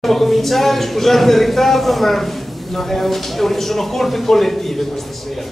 Possiamo cominciare, scusate il ritardo, ma no, è un, è un, sono colpe collettive questa sera.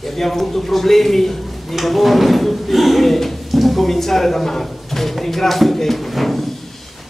E abbiamo avuto problemi di lavoro di tutti e a cominciare da Marco. Ringrazio che è.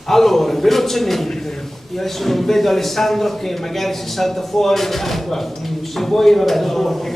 Allora, velocemente, io adesso non vedo Alessandro che magari si salta fuori. Ah, guarda, se vuoi, vabbè, dopo.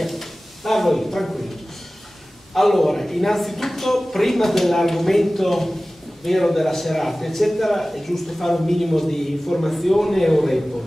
Ah, voi, tranquillo. Allora, innanzitutto, prima dell'argomento vero della serata, eccetera, è giusto fare un minimo di informazione e un report.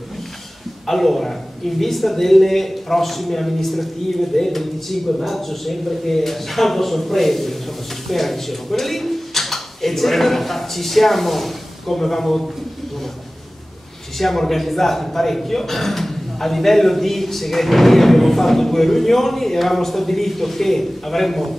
Allora, in vista delle prossime amministrative del 25 maggio, sempre che salvo sorprese, insomma si spera che siano quelle lì, eccetera, ci siamo, come avevamo, ci siamo organizzati parecchio, a livello di segreteria abbiamo fatto due riunioni e avevamo stabilito che avremmo,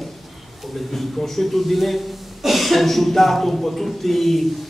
come di consuetudine, consultato un po' tutti i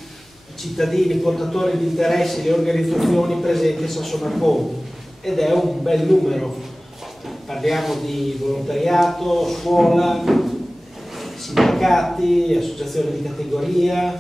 cittadini, portatori di interessi, le organizzazioni presenti a Sassomarcone ed è un bel numero. Parliamo di volontariato, scuola, sindacati, associazioni di categoria,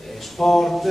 eh, sport,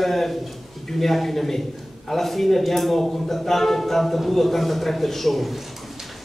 chi più ne ha più ne metta. Alla fine abbiamo contattato 82-83 persone.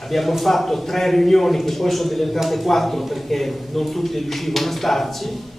Abbiamo fatto tre riunioni che poi sono diventate quattro perché non tutti riuscivano a starci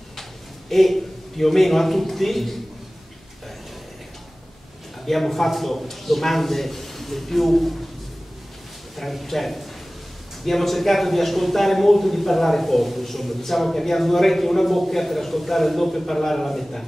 e più o meno a tutti eh, abbiamo fatto domande le più cioè, abbiamo cercato di ascoltare molto e di parlare poco insomma diciamo che abbiamo due orecchie e una bocca per ascoltare il doppio e parlare la metà.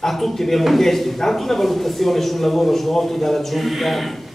A tutti abbiamo chiesto intanto una valutazione sul lavoro svolto dalla giunta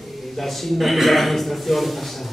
e dal sindaco dell'amministrazione passata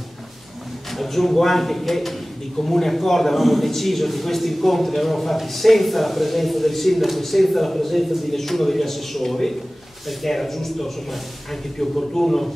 aggiungo anche che comune accordo avevamo deciso che questi incontri li avevamo fatti senza la presenza del sindaco e senza la presenza di nessuno degli assessori, perché era giusto, insomma, anche più opportuno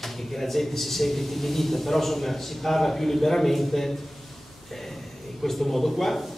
anche che la gente si sente intimidita, però insomma si parla più liberamente eh, in questo modo qua.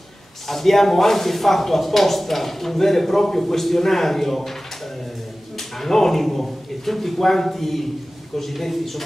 Abbiamo anche fatto apposta un vero e proprio questionario eh, anonimo e tutti quanti i cosiddetti insomma,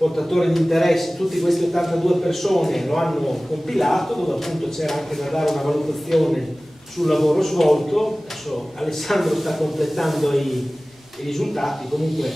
portatori di interessi, tutte queste 82 persone lo hanno compilato, dove appunto c'era anche da dare una valutazione sul lavoro svolto, adesso Alessandro sta completando i, i risultati, comunque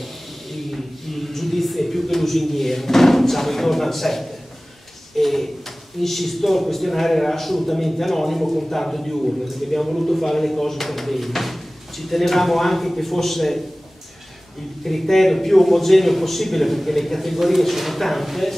il, il, giudizio è più che lusinghiero, diciamo intorno al 7. E insisto, il questionario era assolutamente anonimo con tanto di urne, perché abbiamo voluto fare le cose per bene. Ci tenevamo anche che fosse il criterio più omogeneo possibile perché le categorie sono tante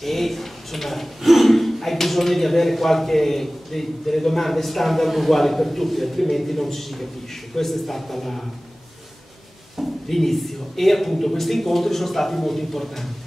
e insomma, hai bisogno di avere qualche, delle domande standard uguali per tutti, altrimenti non ci si capisce. Questo è stato l'inizio e appunto questi incontri sono stati molto importanti.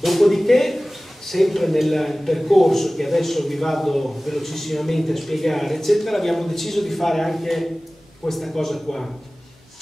Dopodiché, sempre nel percorso che adesso vi vado velocissimamente a spiegare, eccetera, abbiamo deciso di fare anche questa cosa qua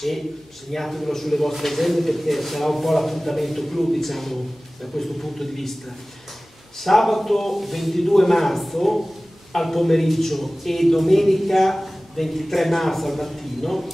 e segnatevelo sulle vostre agende perché sarà un po' l'appuntamento clou diciamo da questo punto di vista. Sabato 22 marzo al pomeriggio e domenica 23 marzo al mattino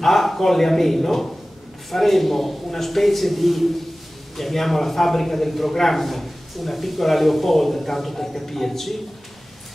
a Colle Ameno faremo una specie di chiamiamola fabbrica del programma una piccola Leopolda tanto per capirci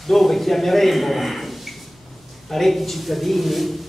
dove chiameremo parecchi cittadini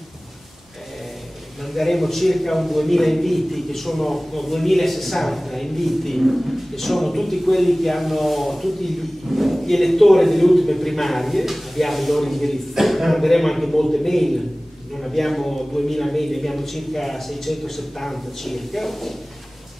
manderemo circa un 2000 inviti, che sono no, 2060 inviti, che sono tutti quelli che hanno, tutti gli elettori delle ultime primarie, abbiamo i loro indirizzi, manderemo anche molte mail, non abbiamo 2000 mail, abbiamo circa 670 circa,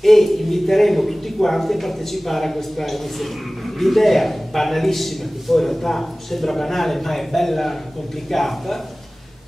e inviteremo tutti quanti a partecipare a questa iniziativa. L'idea banalissima, che poi in realtà sembra banale ma è bella complicata,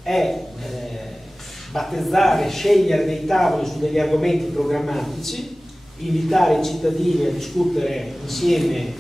è eh, battezzare, scegliere dei tavoli su degli argomenti programmatici, invitare i cittadini a discutere insieme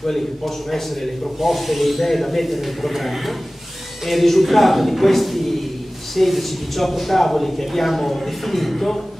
quelle che possono essere le proposte, le idee da mettere nel programma e il risultato di questi 16-18 tavoli che abbiamo definito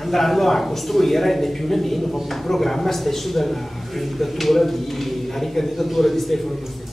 andranno a costruire né più né meno proprio il programma stesso della candidatura di, ricandidatura di Stefano Mazzetti.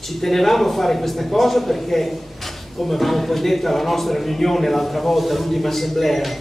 Ci tenevamo a fare questa cosa perché come abbiamo poi detto alla nostra riunione l'altra volta, l'ultima assemblea, eh,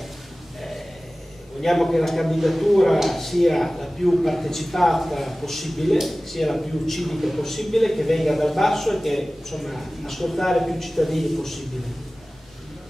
vogliamo che la candidatura sia la più partecipata possibile, sia la più civica possibile, che venga dal basso e che insomma ascoltare più cittadini possibile.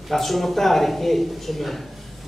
Faccio notare che insomma,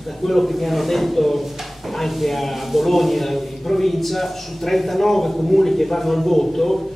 da quello che mi hanno detto anche a Bologna in provincia, su 39 comuni che vanno al voto,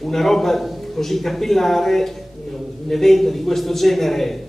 una roba così capillare, un evento di questo genere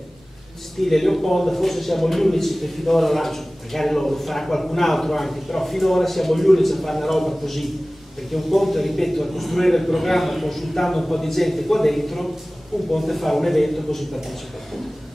stile Leopolda, forse siamo gli unici che finora magari lo, farà qualcun altro anche, però finora siamo gli unici a fare una roba così, perché un conto, ripeto, è costruire il programma consultando un po' di gente qua dentro, un conto è fare un evento così partecipativo.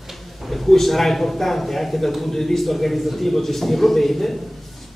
Per cui sarà importante anche dal punto di vista organizzativo gestirlo bene,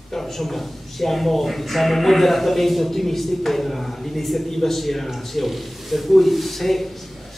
però insomma siamo diciamo, moderatamente ottimisti che l'iniziativa sia, sia utile. Per cui se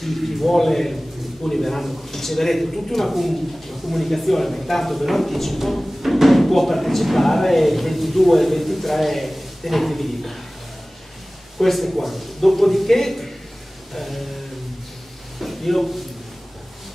chi, chi vuole, alcuni verranno, riceverete tutta una, una comunicazione, ma intanto ve lo anticipo, può partecipare il 22 e il 23 tenetevi liberi. Questo è quanto. Dopodiché eh, io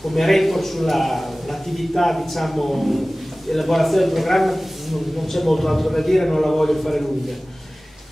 come report sull'attività diciamo, elaborazione del programma non, non c'è molto altro da dire, non la voglio fare lunga.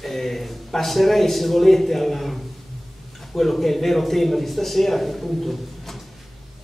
Eh, passerei se volete alla, quello che è il vero tema di stasera, che appunto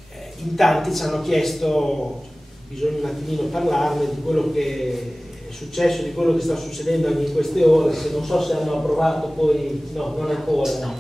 eh, in tanti ci hanno chiesto, bisogna un attimino parlarne di quello che è successo, di quello che sta succedendo anche in queste ore, se non so se hanno approvato poi, no, non ancora, no.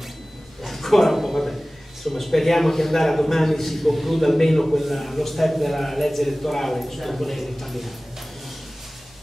ancora un po', vabbè. Insomma, speriamo che andare a domani si concluda almeno quella, lo step della legge elettorale, su cui ne parliamo.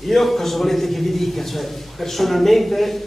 Io cosa volete che vi dica? Cioè, personalmente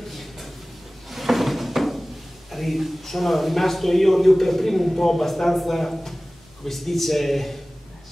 sono rimasto io, io, per primo un po' abbastanza, come si dice,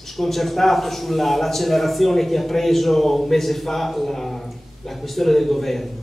sconcertato sull'accelerazione che ha preso un mese fa la, la questione del governo.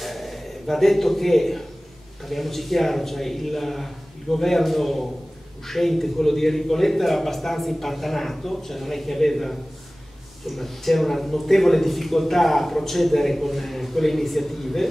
Eh, va detto che, parliamoci chiaro, cioè il, il governo uscente, quello di Enrico Letta, era abbastanza impantanato, cioè non è che aveva c'era una notevole difficoltà a procedere con, eh, con le iniziative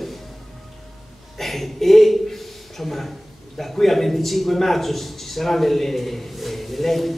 e insomma, da qui al 25 maggio ci sarà nelle, le, le,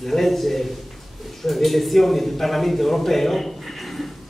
la legge sulle elezioni del Parlamento europeo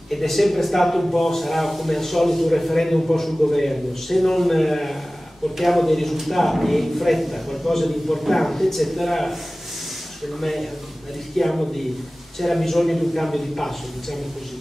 ed è sempre stato un po', sarà come al solito un referendum un po' sul governo. Se non eh, portiamo dei risultati in fretta qualcosa di importante, eccetera, secondo me rischiamo di, c'era bisogno di un cambio di passo, diciamo così.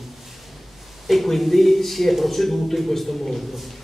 E quindi si è proceduto in questo modo.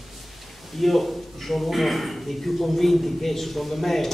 Io sono uno dei più convinti che secondo me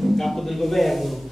un capo del governo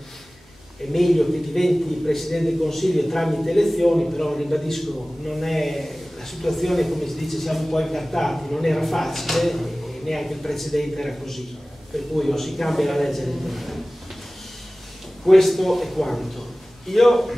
è meglio che diventi Presidente del Consiglio tramite elezioni, però ribadisco, non è, la situazione come si dice siamo un po' incartati, non era facile e neanche il precedente era così, per cui o si cambia la legge elettorale. Questo è quanto. Io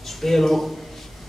spero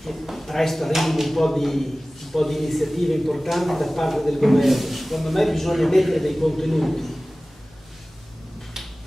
che presto arrivino un po' di, po' di iniziative importanti da parte del governo. Secondo me bisogna mettere dei contenuti,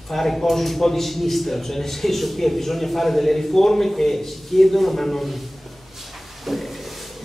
fare cose un po' di sinistra, cioè nel senso che bisogna fare delle riforme che si chiedono ma non...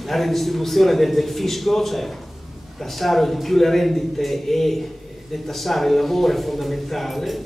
La redistribuzione del, del fisco, cioè tassare di più le rendite e detassare il lavoro è fondamentale,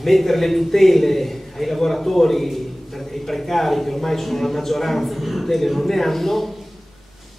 mettere le tutele ai lavoratori, ai precari che ormai sono la maggioranza, che tutele non ne hanno,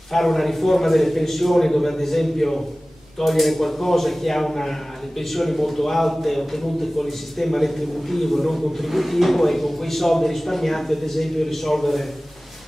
fare una riforma delle pensioni dove ad esempio togliere qualcosa che ha una, le pensioni molto alte ottenute con il sistema retributivo e non contributivo e con quei soldi risparmiati ad esempio risolvere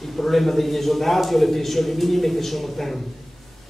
il problema degli esodati o le pensioni minime che sono tante.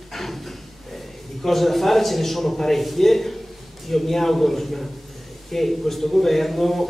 Eh, di cose da fare ce ne sono parecchie, io mi auguro che questo governo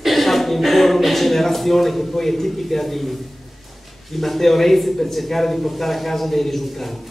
sappia imporre un'accelerazione che poi è tipica di, di, Matteo Renzi per cercare di portare a casa dei risultati.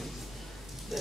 Eh,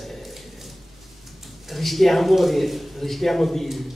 rischiamo, rischiamo di,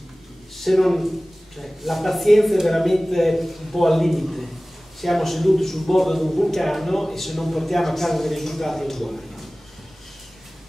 se non, cioè, la pazienza è veramente un po' al limite, siamo seduti sul bordo di un vulcano e se non portiamo a casa dei risultati è uguale.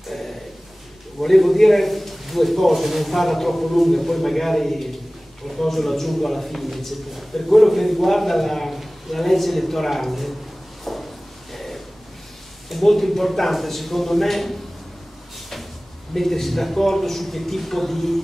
Eh, volevo dire due cose, non farla troppo lunga, poi magari qualcosa lo aggiungo alla fine, eccetera. Per quello che riguarda la, la legge elettorale, è molto importante secondo me mettersi d'accordo su che tipo di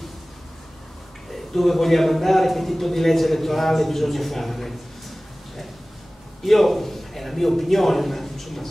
eh, dove vogliamo andare, che tipo di legge elettorale bisogna fare. Eh, io, è la mia opinione, ma insomma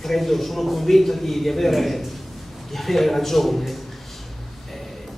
credo, sono convinto di, di, avere, di avere ragione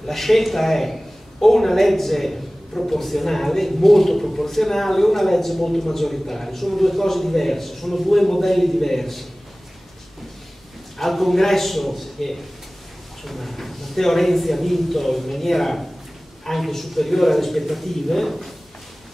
la scelta è o una legge proporzionale, molto proporzionale, o una legge molto maggioritaria. Sono due cose diverse, sono due modelli diversi. Al congresso, che insomma, Matteo Renzi ha vinto in maniera anche superiore alle aspettative,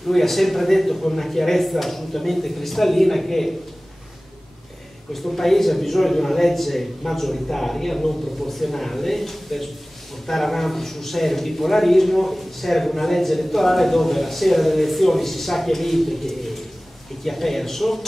lui ha sempre detto con una chiarezza assolutamente cristallina che eh, questo Paese ha bisogno di una legge maggioritaria, non proporzionale, per portare avanti sul serio bipolarismo, serve una legge elettorale dove la sera delle elezioni si sa chi ha vinto e chi ha perso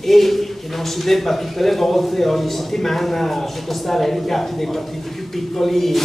e che non si debba tutte le volte, ogni settimana, sottostare ai ricapi dei partiti più piccoli,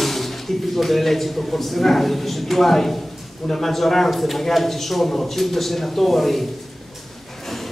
tipico delle leggi proporzionali, dove se tu hai una maggioranza e magari ci sono 5 senatori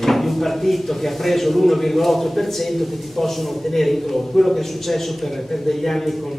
di un partito che ha preso l'1,8% che ti possono ottenere in croce, quello che è successo per, per degli anni con,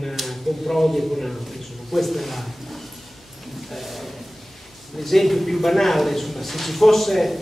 con, Prodi e con altri, insomma, questo è eh, l'esempio più banale, insomma, se ci fosse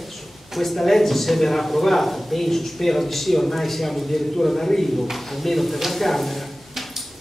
questa legge se verrà approvata, penso, spero di sì, ormai siamo addirittura d'arrivo, almeno per la Camera,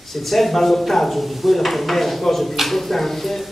se c'è il ballottaggio di quella per me è la cosa più importante,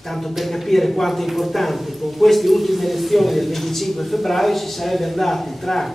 tanto per capire quanto è importante, con queste ultime elezioni del 25 febbraio si sarebbe andati tra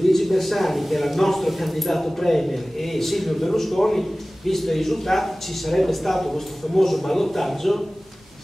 Luigi Bersani, che era il nostro candidato premier, e Silvio Berlusconi, visto i risultati, ci sarebbe stato questo famoso ballottaggio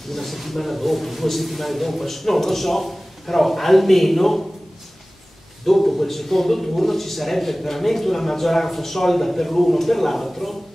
una settimana dopo, due settimane dopo, non lo so, però almeno dopo quel secondo turno ci sarebbe veramente una maggioranza solida per l'uno o per l'altro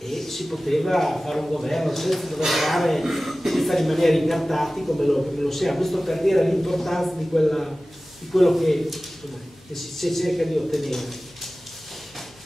e si poteva fare un governo senza dover fare, senza rimanere incartati come lo, come lo siamo. Questo per dire l'importanza di, di, quello che, insomma, che si, si, cerca di ottenere.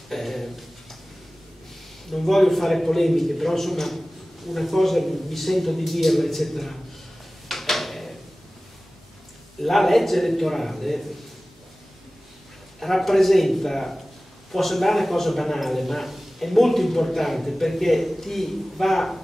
Eh, non voglio fare polemiche, però insomma una cosa mi sento di dirla, eccetera. Eh, la legge elettorale rappresenta, può sembrare una cosa banale, ma è molto importante perché ti va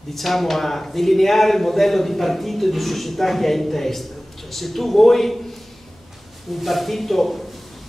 diciamo, a delineare il modello di partito e di società che hai in testa. Cioè, se tu vuoi un partito,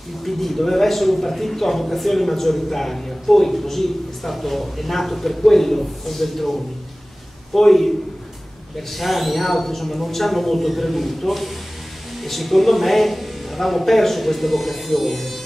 il PD doveva essere un partito a vocazione maggioritaria, poi così è, stato, è nato per quello con Veltroni, poi Bersani e altri insomma, non ci hanno molto creduto e secondo me avevamo perso questa vocazione.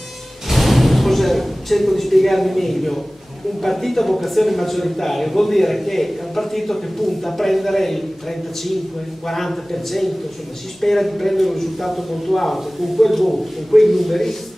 Cosa cerco di spiegarmi meglio, un partito a vocazione maggioritaria vuol dire che è un partito che punta a prendere il 35, il 40%, insomma si spera di prendere un risultato molto alto con quel voto, con quei numeri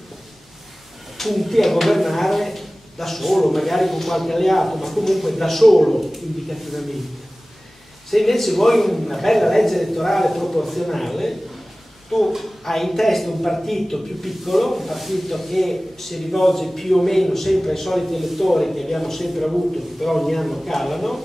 punti a governare da solo, magari con qualche alleato, ma comunque da solo indicativamente. Se invece vuoi una bella legge elettorale proporzionale, tu hai in testa un partito più piccolo, un partito che si rivolge più o meno sempre ai soliti elettori che abbiamo sempre avuto, che però ogni anno calano,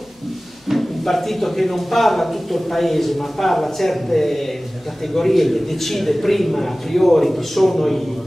un partito che non parla tutto il paese ma parla certe categorie che decide prima a priori chi sono i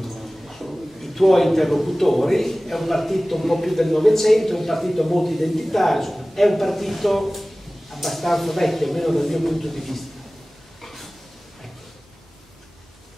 tuoi interlocutori, è un partito un po' più del Novecento, è un partito molto identitario, è un partito abbastanza vecchio, almeno dal mio punto di vista.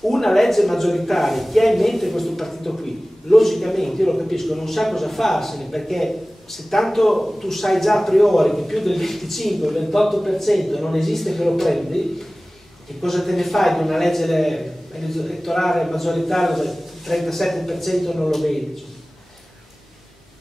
Una legge maggioritaria, chi ha in mente questo partito qui, logicamente io lo capisco, non sa cosa farsene perché se tanto tu sai già a priori che più del 25 il 28% non esiste che lo prendi, che cosa te ne fai di una legge elettorale maggioritaria 37% non lo vedi?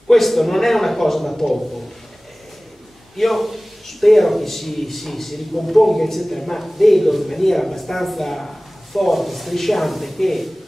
Questo non è una cosa da poco. Io spero che si, si, si ricomponga, eccetera, ma vedo in maniera abbastanza forte, strisciante, che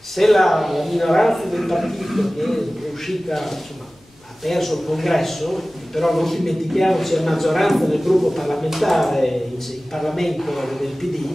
se la, la minoranza del partito che è uscita, insomma, ha perso il congresso, però non dimentichiamoci la maggioranza del gruppo parlamentare, il, il Parlamento del PD,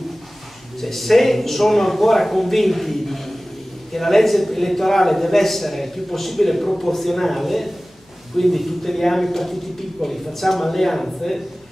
cioè, se sono ancora convinti che la legge elettorale deve essere il più possibile proporzionale, quindi tuteliamo i partiti piccoli, facciamo alleanze,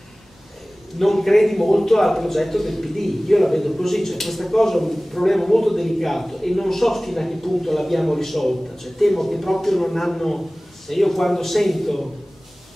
non credi molto al progetto del PD, io la vedo così, cioè questa cosa è un problema molto delicato e non so fino a che punto l'abbiamo risolta, cioè temo che proprio non hanno, se io quando sento,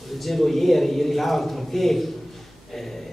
leggevo ieri, ieri l'altro, che eh,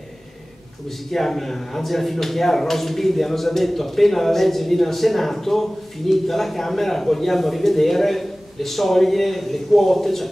come si chiama, Angela Finocchiara, Rosy Bindi hanno già detto appena la legge viene al Senato, finita la Camera, vogliamo rivedere le soglie, le quote, cioè,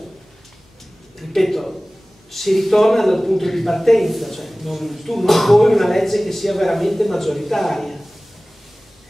ripeto, si ritorna dal punto di partenza, cioè non, tu non vuoi una legge che sia veramente maggioritaria.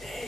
Eh,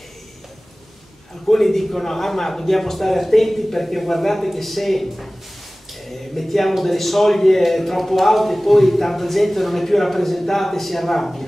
alcuni dicono, ah ma dobbiamo stare attenti perché guardate che se eh, mettiamo delle soglie troppo alte poi tanta gente non è più rappresentata e si arrabbia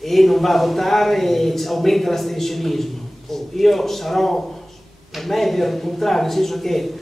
e non va a votare e aumenta l'astensionismo. Oh, io sarò, per me è vero il contrario, nel senso che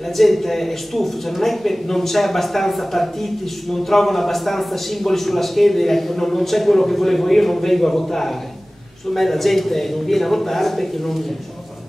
la gente è stufa, cioè non è che non c'è abbastanza partiti, non trovano abbastanza simboli sulla scheda e ecco, non, non c'è quello che volevo io, non vengo a votare. Secondo me la gente non viene a votare perché non,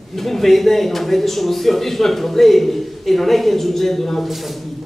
non, vede, non vede, soluzioni ai suoi problemi e non è che aggiungendo un altro partito.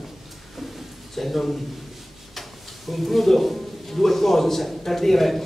Cioè non... Concludo due cose, cioè, per dire,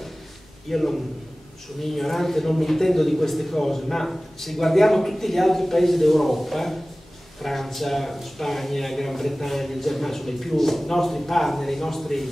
io non, sono ignorante, non mi intendo di queste cose, ma se guardiamo tutti gli altri paesi d'Europa, Francia, Spagna, Gran Bretagna, Germania, sono i, più, i nostri partner, i nostri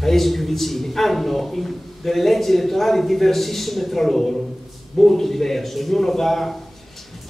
paesi più vicini, hanno delle leggi elettorali diversissime tra loro, molto diverse, ognuno va,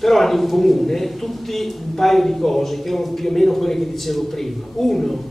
però hanno in comune tutti un paio di cose che erano più o meno quelle che dicevo prima. Uno,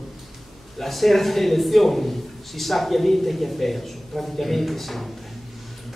la sera delle elezioni si sa chi ha vinto e chi ha perso, praticamente sempre.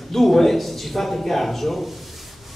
Due, se ci fate caso,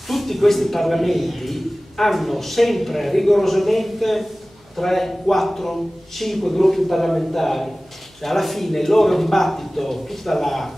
tutti questi parlamenti hanno sempre rigorosamente 3, 4, 5 gruppi parlamentari, cioè alla fine il loro dibattito, tutta la,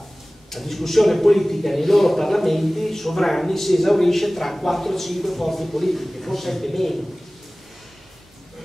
la discussione politica nei loro parlamenti sovrani si esaurisce tra 4-5 forze politiche, forse anche meno.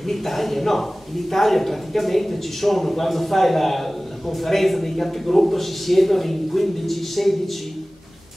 In Italia no, in Italia praticamente ci sono, quando fai la, la conferenza dei capigruppo si siedono in 15-16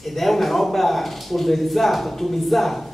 ed è una roba polverizzata, atomizzata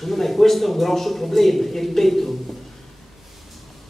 Secondo me questo è un grosso problema e ripeto,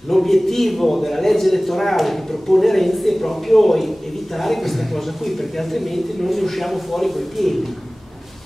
l'obiettivo della legge elettorale che propone Renzi è proprio evitare questa cosa qui, perché altrimenti non ne usciamo fuori coi piedi.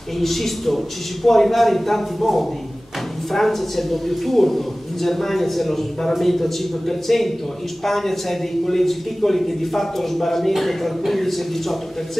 E insisto, ci si può arrivare in tanti modi. In Francia c'è il doppio turno, in Germania c'è lo sbarramento al 5%, in Spagna c'è dei collegi piccoli che di fatto lo sbarramento è tra il 15 e il 18%,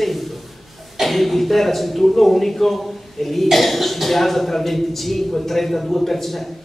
in Inghilterra c'è il turno unico e lì si viaggia tra il 25 e il 32%.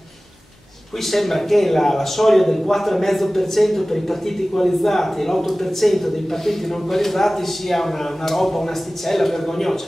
Qui sembra che la, la soglia del 4,5% per i partiti coalizzati e l'8% dei partiti non coalizzati sia una, una roba, una sticella vergognosa.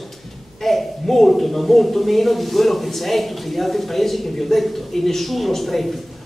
È molto, ma molto meno di quello che c'è in tutti gli altri paesi che vi ho detto e nessuno strepita.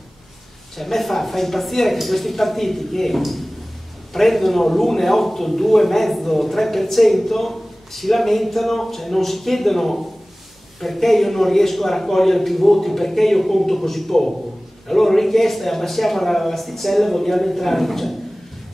Cioè, a me fa, fa impazzire che questi partiti che prendono l'1,8, il 2,5, 3% si lamentano, cioè non si chiedono perché io non riesco a raccogliere più voti, perché io conto così poco. La loro richiesta è abbassiamo la, l'asticella e vogliamo entrare. Cioè,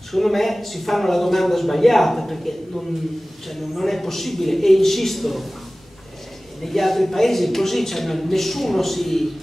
secondo me si fanno la domanda sbagliata perché non, cioè, non è possibile e insisto, eh, negli altri paesi è così, cioè, nessuno si...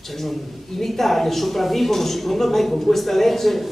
Cioè, non, in Italia sopravvivono secondo me con questa legge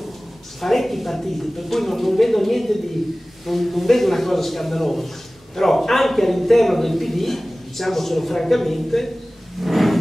parecchi partiti, per cui non, non vedo niente di... Non, non vedo una cosa scandalosa, però anche all'interno del PD diciamocelo francamente,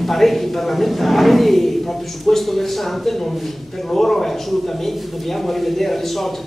parecchi parlamentari proprio su questo versante non, per loro è assolutamente dobbiamo rivedere le sorti.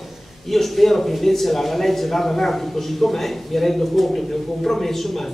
Io spero che invece la, la legge vada avanti così com'è, mi rendo conto che è un compromesso, ma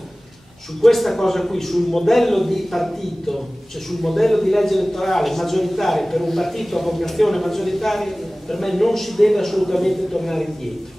su questa cosa qui, sul modello di partito, cioè sul modello di legge elettorale maggioritaria per un partito a vocazione maggioritaria, per me non si deve assolutamente tornare indietro.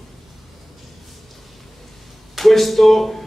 Questo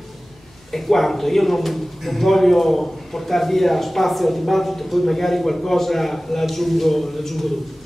è quanto. Io non, non voglio portare via spazio al dibattito, poi magari qualcosa l'aggiungo, dopo.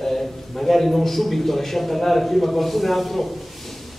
Eh, magari non subito, lasciamo parlare prima qualcun altro.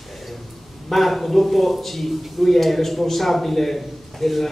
Eh, Marco, dopo ci, lui è responsabile della,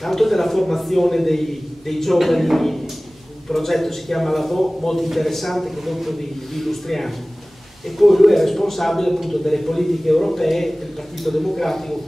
tanto della formazione dei, dei giovani, un progetto si chiama La Vo, molto interessante che dopo vi, vi illustriamo e poi lui è responsabile appunto delle politiche europee del Partito Democratico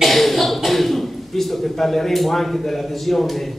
quindi, visto che parleremo anche dell'adesione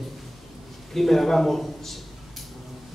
prima eravamo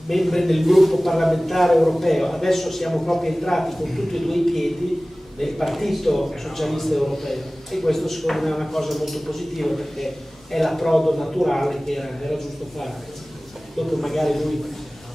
membri del gruppo parlamentare europeo adesso siamo proprio entrati con tutti e due i piedi nel Partito Socialista Europeo. E questo secondo me è una cosa molto positiva perché è l'approdo naturale che era, era giusto fare. Dopo magari lui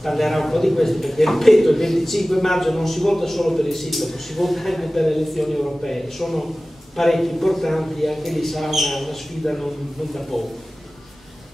parlerà un po' di questo perché ripeto il 25 maggio non si vota solo per il sindaco, si vota anche per le elezioni europee, sono parecchio importanti e anche lì sarà una, una sfida non, non, da poco.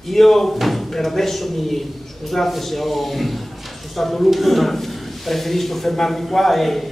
Io per adesso mi scusate se ho sono stato lungo ma preferisco fermarmi qua e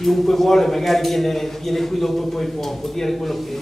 chiunque vuole magari viene, viene, qui dopo e poi può, può dire quello che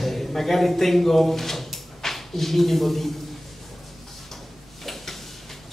eh, magari tengo un minimo di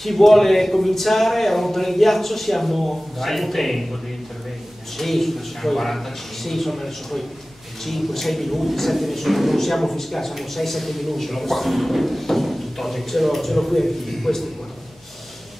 chi vuole cominciare a rompere il ghiaccio siamo... Dai siamo... tempo di intervento. Sì, poi, 45. sì, insomma adesso poi 5, 6 minuti, 7 minuti, non siamo fiscali, siamo 6-7 minuti. Ce l'ho qua. Ce l'ho, ce l'ho qui, questi qua.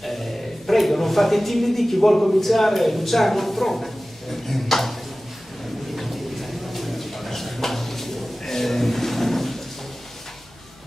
Eh, prego, non fate timidi, chi vuole cominciare, Luciano, pronto.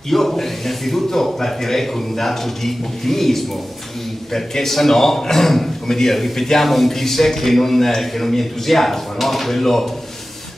Io eh, innanzitutto partirei con un dato di ottimismo, mm, perché se no, come dire, ripetiamo un cliché che non, che non mi entusiasma, no? quello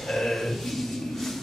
eh,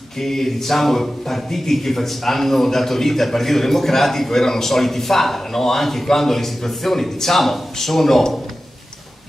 che diciamo partiti che hanno dato vita al Partito Democratico erano soliti fare, no? anche quando le situazioni diciamo, sono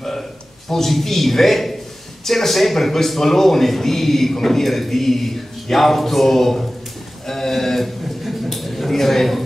eh, positive, c'era sempre questo alone di, dire, di, di auto... Eh, dire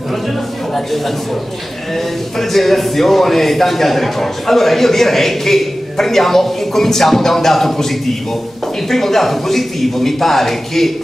flagellazione e tante altre cose. Allora io direi che prendiamo, incominciamo da un dato positivo. Il primo dato positivo mi pare che,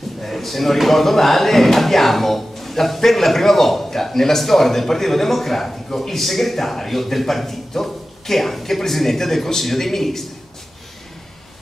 eh, se non ricordo male, abbiamo la, per la prima volta nella storia del Partito Democratico il segretario del partito che è anche Presidente del Consiglio dei Ministri.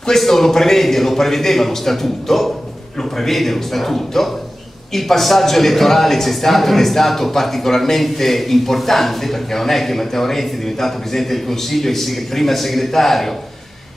Questo lo prevede, lo prevedeva lo statuto, lo prevede lo statuto, il passaggio elettorale c'è stato ed è stato particolarmente importante perché non è che Matteo Renzi è diventato Presidente del Consiglio e prima segretario.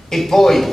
E poi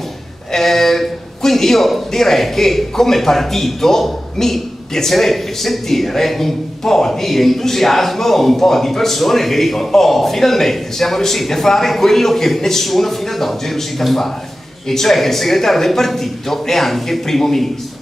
eh, quindi io direi che come partito mi piacerebbe sentire un po' di entusiasmo, un po' di persone che dicono oh finalmente siamo riusciti a fare quello che nessuno fino ad oggi è riuscito a fare e cioè che il segretario del partito è anche primo ministro.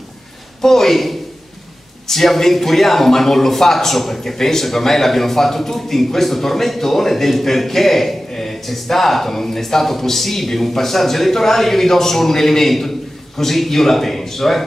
Poi ci avventuriamo, ma non lo faccio perché penso che ormai l'abbiano fatto tutti, in questo tormentone del perché eh, c'è stato, non è stato possibile un passaggio elettorale, io vi do solo un elemento, così io la penso. Eh.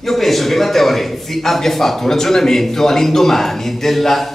Io penso che Matteo Renzi abbia fatto un ragionamento all'indomani della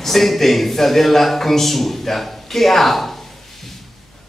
sentenza della consulta che ha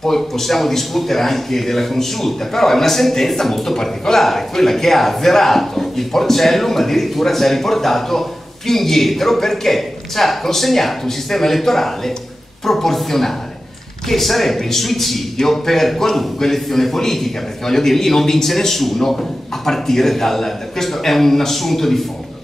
poi possiamo discutere anche della consulta, però è una sentenza molto particolare, quella che ha azzerato il porcellum, addirittura ci ha riportato più indietro perché ci ha consegnato un sistema elettorale proporzionale che sarebbe il suicidio per qualunque elezione politica, perché voglio dire, lì non vince nessuno a partire dal... questo è un assunto di fondo.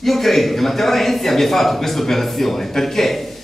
Io credo che Matteo Renzi abbia fatto questa operazione perché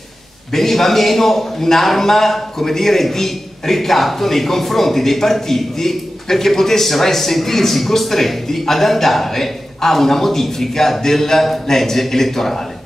veniva meno un'arma, come dire, di ricatto nei confronti dei partiti perché potessero sentirsi costretti ad andare a una modifica della legge elettorale.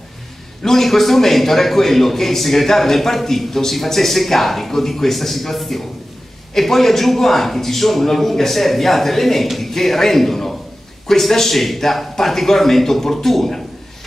L'unico strumento era quello che il segretario del partito si facesse carico di questa situazione. E poi aggiungo anche, ci sono una lunga serie di altri elementi che rendono questa scelta particolarmente opportuna,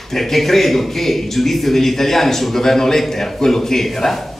perché credo che il giudizio degli italiani sul governo Letta era quello che era,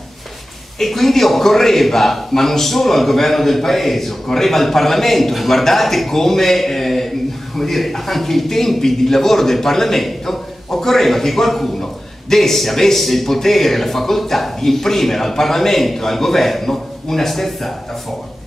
e quindi occorreva, ma non solo al governo del paese, occorreva al Parlamento, guardate come, eh, come dire, anche i tempi di lavoro del Parlamento, occorreva che qualcuno desse, avesse il potere la facoltà di imprimere al Parlamento e al governo una sterzata forte.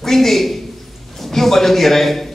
Quindi io voglio dire,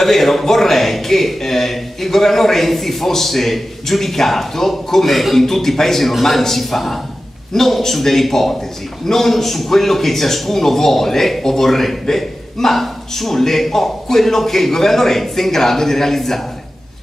davvero vorrei che eh, il governo Renzi fosse giudicato come in tutti i paesi normali si fa non su delle ipotesi, non su quello che ciascuno vuole o vorrebbe, ma su oh, quello che il governo Renzi è in grado di realizzare.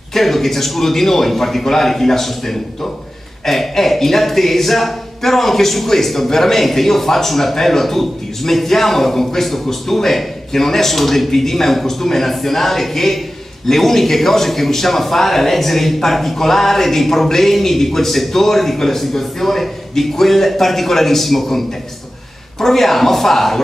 Credo che ciascuno di noi, in particolare chi l'ha sostenuto, è, è in attesa però anche su questo veramente io faccio un appello a tutti, smettiamola con questo costume che non è solo del PD ma è un costume nazionale che le uniche cose che riusciamo a fare è leggere il particolare dei problemi di quel settore, di quella situazione, di quel particolarissimo contesto. Proviamo a fare un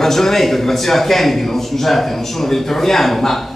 ragionamento che faceva Kennedy, non, scusate, non sono veltroniano, ma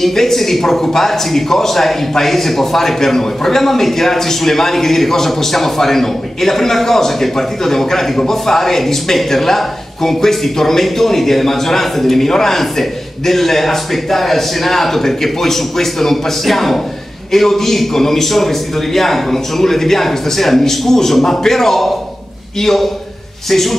invece di preoccuparci di cosa il paese può fare per noi, proviamo a metterci sulle maniche e dire cosa possiamo fare noi. E la prima cosa che il Partito Democratico può fare è di smetterla con questi tormentoni delle maggioranze e delle minoranze, dell'aspettare al Senato perché poi su questo non passiamo. e lo dico, non mi sono vestito di bianco, non sono nulla di bianco stasera, mi scuso, ma però io se sul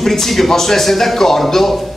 principio posso essere d'accordo,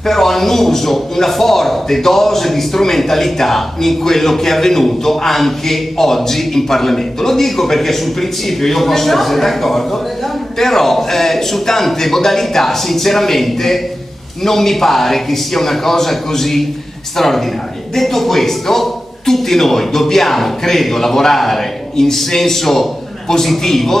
però annuso una forte dose di strumentalità in quello che è avvenuto anche oggi in Parlamento. Lo dico perché sul principio io posso essere d'accordo, però eh, su tante modalità sinceramente non mi pare che sia una cosa così straordinaria. Detto questo, tutti noi dobbiamo, credo, lavorare in senso positivo,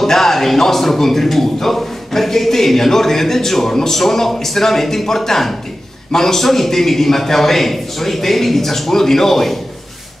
dare il nostro contributo perché i temi all'ordine del giorno sono estremamente importanti, ma non sono i temi di Matteo Renzi, sono i temi di ciascuno di noi,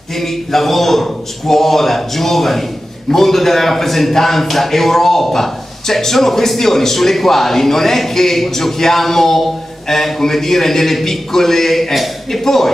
temi lavoro, scuola, giovani, mondo della rappresentanza, Europa, cioè sono questioni sulle quali non è che giochiamo, eh, come dire, nelle piccole... Eh. E poi,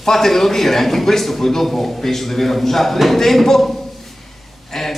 fatemelo dire, anche questo, poi dopo penso di aver abusato del tempo, eh,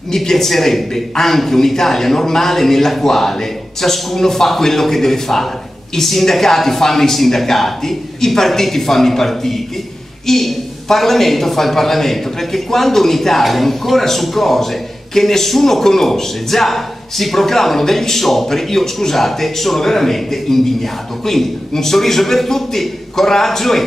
mi piacerebbe anche un'Italia normale nella quale ciascuno fa quello che deve fare. I sindacati fanno i sindacati, i partiti fanno i partiti, il Parlamento fa il Parlamento, perché quando un'Italia ancora su cose che nessuno conosce già si proclamano degli scioperi, io scusate, sono veramente indignato. Quindi un sorriso per tutti, coraggio e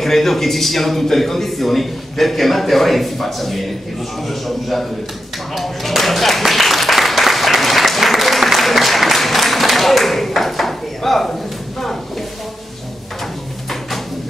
credo che ci siano tutte le condizioni perché Matteo Renzi faccia bene. Chiedo scusa se ho abusato del tempo.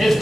Eh,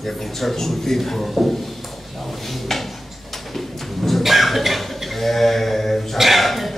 mi ha cominciato sul tempo eh, diciamo,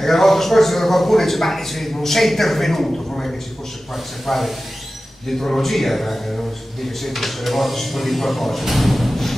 la volta scorsa qualcuno dice ma non sei intervenuto come che ci fosse qualche dietrologia, non si dice sempre se le volte si può dire qualcosa.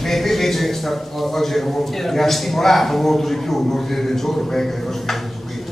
Mentre invece sta, oggi mi ha stimolato molto di più l'ordine del giorno perché le cose che ho detto qui.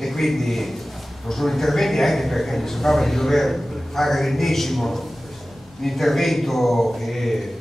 E quindi non sono interventi anche perché mi sembrava di dover fare l'ennesimo intervento che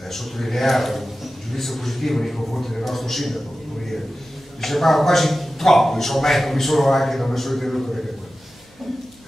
eh, sottolineava un giudizio positivo nei confronti del nostro sindaco. Mi sembrava quasi troppo, insomma, ecco, mi sono anche non mi sono intervenuto perché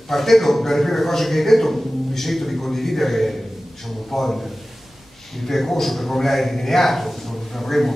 partendo dalle prime cose che hai detto mi sento di condividere diciamo, un po' il, il percorso per come l'hai delineato, non avremo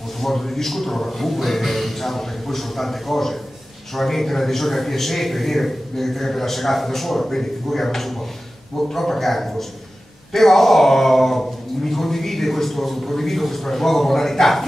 molto modo di discutere, ma comunque diciamo perché poi sono tante cose, solamente l'adesione al PSE per dire meriterebbe la serata da sola, quindi figuriamoci un po', troppa carne forse. Però mi condivide questo, condivido questa nuova modalità,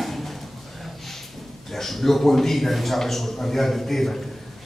adesso Leopoldina, diciamo, adesso al di là del tema,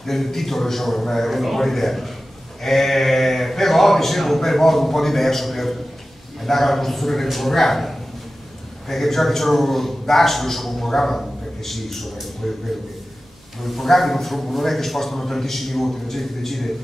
del titolo insomma, non avevo un po' l'idea. Eh, però mi sembra un bel modo un po' diverso per andare alla costruzione del programma. Perché bisogna che ce lo insomma, un programma, perché sì, insomma, quello che. I programmi non, non, è che spostano tantissimi voti, la gente decide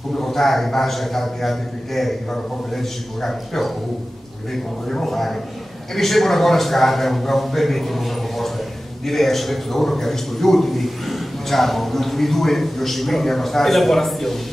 come votare in base a tanti altri criteri che vanno proprio a leggersi i programmi, però comunque come vogliamo fare. E mi sembra una buona strada, un, un bel metodo, una proposta diversa, detto da uno che ha visto gli ultimi diciamo, gli ultimi due, li ho seguiti abbastanza,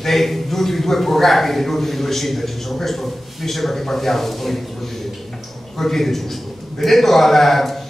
dei, gli ultimi due programmi degli ultimi due sindaci, insomma questo mi sembra che partiamo col, col piede giusto. Vedendo alla,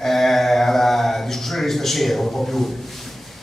eh, alla discussione di stasera un po' più,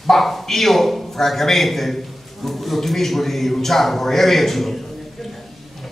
ma io francamente l'ottimismo di Luciano vorrei avercelo,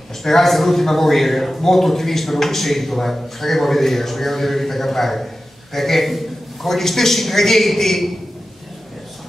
la speranza dell'ultima a morire, molto ottimista non mi sento, ma staremo a vedere, speriamo di aver vita a campare, perché con gli stessi ingredienti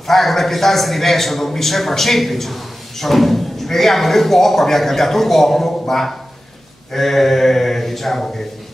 fare una pietanza diversa non mi sembra semplice. Insomma, speriamo nel cuoco, abbiamo cambiato il cuoco, ma eh, diciamo che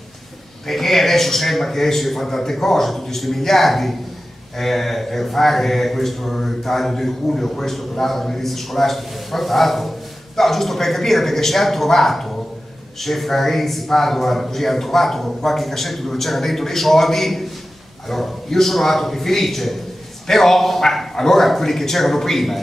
perché adesso sembra che si fanno tante cose, tutti questi miliardi eh, per fare questo taglio del cuneo, questo per l'altro dell'edilizia scolastica e quant'altro. No, giusto per capire, perché se hanno trovato, se fra Renzi, Padova, così hanno trovato qualche cassetto dove c'era dentro dei soldi, allora io sono altro che felice, però ma, allora quelli che c'erano prima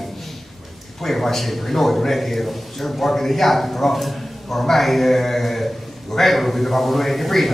poi eravamo sempre noi non è che c'erano un po' anche degli altri però ormai eh, il governo lo vedevamo noi anche prima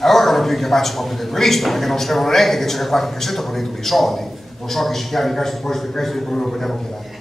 allora erano più incapaci proprio del previsto perché non sapevano neanche che c'era qualche cassetto con dentro dei soldi. Non so che si chiami cassa di deposito e prestiti come lo vogliamo chiamare.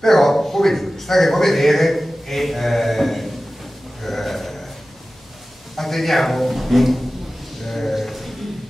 Però come dico staremo a vedere e eh, eh, attendiamo eh,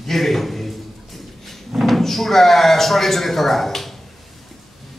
gli eventi sulla, sulla legge elettorale,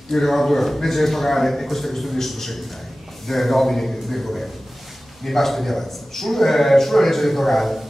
io ricordo la legge elettorale e questa questione dei sottosegretari, delle nomine del governo, mi basta di avanza. Sul, eh, sulla legge elettorale,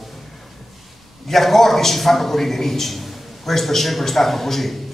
gli accordi si fanno con i nemici, questo è sempre stato così.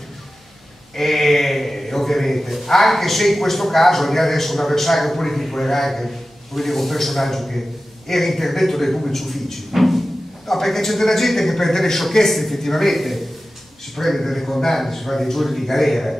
E ovviamente, anche se in questo caso, di essere un avversario politico, era anche dire, un personaggio che era interdetto dai pubblici uffici. No, perché c'è della gente che per delle sciocchezze effettivamente si prende delle condanne, si fa dei giorni di galera.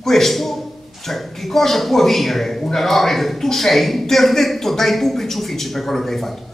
Questo, cioè, che cosa può dire una norma? Tu sei interdetto dai pubblici uffici per quello che hai fatto.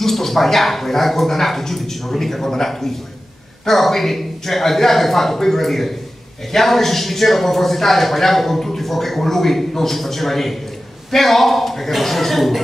Giusto o sbagliato, e l'ha condannato i giudici, non l'ho mica condannato io. Eh. Però quindi, cioè, al di là del fatto, poi vorrei dire, è chiaro che se si diceva con Forza Italia parliamo con tutti che con lui non si faceva niente. Però, perché non sono solo,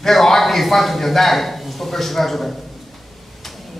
però anche il fatto di andare, questo personaggio da...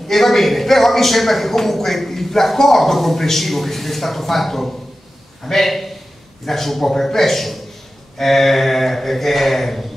E va bene, però mi sembra che comunque l'accordo complessivo che è stato fatto a me mi lascia un po' perplesso, eh, perché,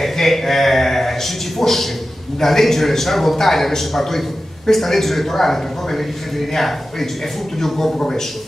perché eh, se ci fosse una legge del Salvontaglia avesse partorito questa legge elettorale per come è delineata è frutto di un compromesso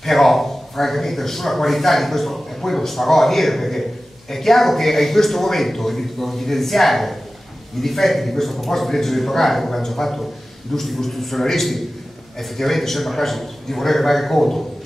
però francamente sulla qualità di questo e poi lo starò a dire perché è chiaro che in questo momento evidenziare i difetti di questo proposito di legge elettorale come hanno già fatto i giusti costituzionalisti effettivamente sembra quasi di voler dare conto.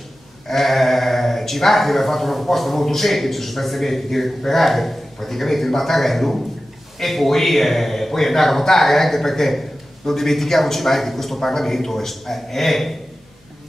Eh, Civati aveva fatto una proposta molto semplice sostanzialmente di recuperare praticamente il Mattarello e poi, eh, poi, andare a votare anche perché non dimentichiamoci mai che questo Parlamento è, è,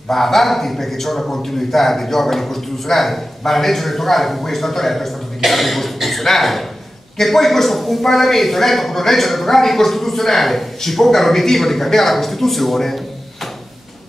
va avanti perché c'è una continuità degli organi costituzionali ma la legge elettorale con cui è stato eletto è stato dichiarato incostituzionale. Che poi questo, un Parlamento eletto con una legge elettorale incostituzionale si ponga l'obiettivo di cambiare la Costituzione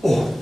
oh,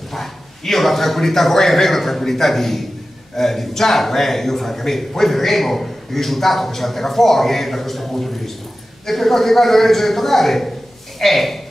io la tranquillità vorrei avere la tranquillità di, eh, di Luciano eh, io francamente poi vedremo il risultato che salterà fuori eh, da questo punto di vista. E per quanto riguarda la legge elettorale è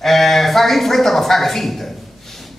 eh, fare in fretta ma fare finta.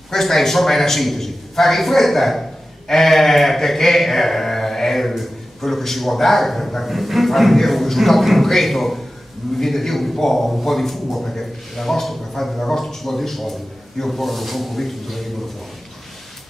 Questa è insomma è la sintesi. Fare in fretta eh, perché eh, è quello che si vuole dare per, per far vedere un risultato concreto mi viene a dire un po', un po di fumo perché l'agosto per fare dell'agosto ci vuole dei soldi. Io ancora non sono convinto dove vengono fuori.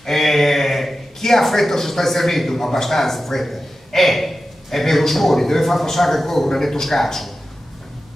Eh, chi ha fretta sostanzialmente ma abbastanza fretta è, è Berlusconi deve far passare ancora un annetto scarso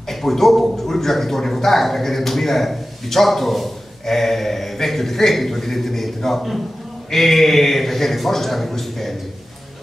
e poi dopo lui bisogna che torni a votare perché nel 2018 è vecchio decrepito evidentemente no? e perché le cose stanno in questi tempi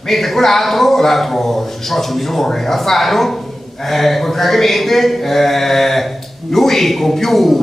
mentre quell'altro, l'altro socio minore Alfano eh, contrariamente eh, lui con più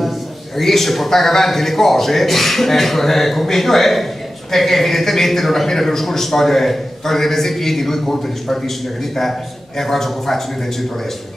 riesce a portare avanti le cose ecco, eh, con meglio è perché evidentemente non appena Berlusconi si toglie, dei mezzi piedi lui conta di spartirsi in realtà e avrà gioco facile nel centro-destra.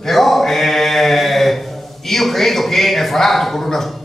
Però eh, io credo che eh, fra l'altro con una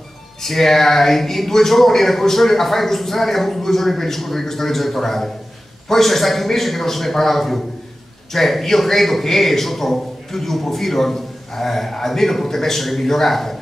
in, in, due giorni la Commissione Affari Costituzionali ha avuto due giorni per discutere di questa legge elettorale. Poi sono stati un mese che non se ne parlava più. Cioè io credo che sotto più di un profilo eh, almeno potrebbe essere migliorata.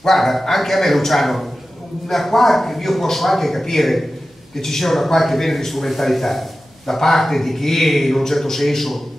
Guarda anche a me Luciano una qualche, io posso anche capire che ci sia una qualche vena di strumentalità da parte di chi in un certo senso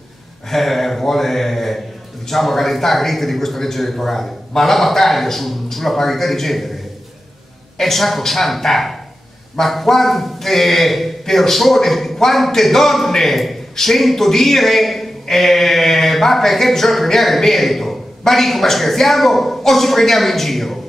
eh, vuole diciamo, rallentare l'iter di questa legge elettorale, ma la battaglia su, sulla parità di genere è sacrosanta. Ma quante persone, quante donne sento dire eh, ma perché bisogna premiare il merito? Ma dico, ma scherziamo o ci prendiamo in giro?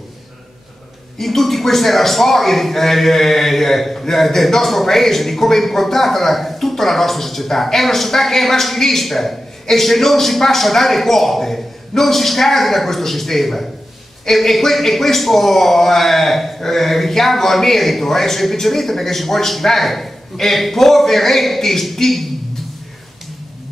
In tutte queste la storia eh, eh, del nostro paese, di come è improntata la, tutta la nostra società, è una società che è maschilista, e se non si passa dalle quote non si scardina questo sistema. E, e, que, e questo eh, eh, richiamo al merito è semplicemente perché si vuole schivare. E poveretti sti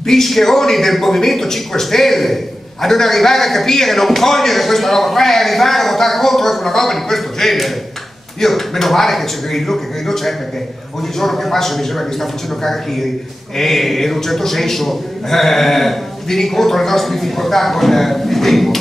bischeroni del Movimento 5 Stelle a non arrivare a capire, non cogliere questa roba qua e arrivare a votare contro una roba di questo genere io, meno male che c'è Grillo, che Grillo c'è perché ogni giorno che passa mi sembra che sta facendo Karachiri e in un certo senso eh, viene incontro alle nostre difficoltà con eh, il tempo.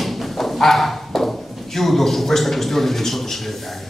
Ah, chiudo su questa questione dei sottosegretari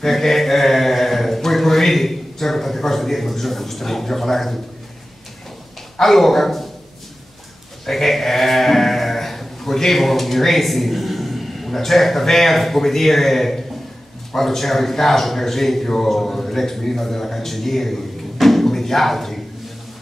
perché eh, poi come vedi c'erano tante cose da dire ma bisogna, bisogna parlare tutto. Allora, perché eh, coglievo in Renzi una certa verve, come dire, quando c'era il caso per esempio dell'ex ministro della Cancellieri come di altri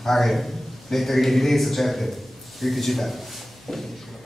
fare mettere in evidenza certe criticità.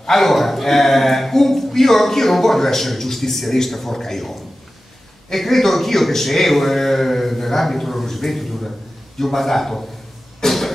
Allora, eh, un, io anch'io non voglio essere giustizialista forcaiolo. E credo anch'io che se eh, nell'ambito dello di, un- di un mandato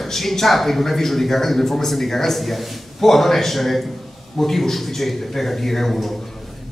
si inciampa in un avviso di un'informazione di garanzia, può non essere motivo sufficiente per dire uno,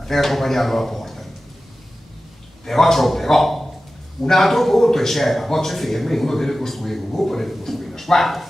per accompagnarlo alla porta. Però c'è un però. Un altro conto è se a bocce ferme uno deve costruire un gruppo, deve costruire una squadra.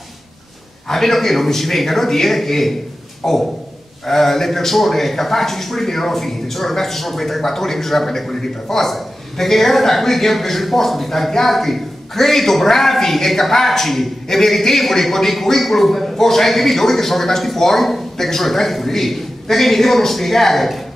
A meno che non mi si vengano a dire che oh, eh, le persone capaci disponibili non hanno finito, ci sono rimasti solo quei 3-4 lì, bisogna prendere quelli lì per forza. Perché in realtà quelli che hanno preso il posto di tanti altri, credo bravi e capaci e meritevoli con dei curriculum forse anche migliori che sono rimasti fuori perché sono entrati quelli lì. Perché mi devono spiegare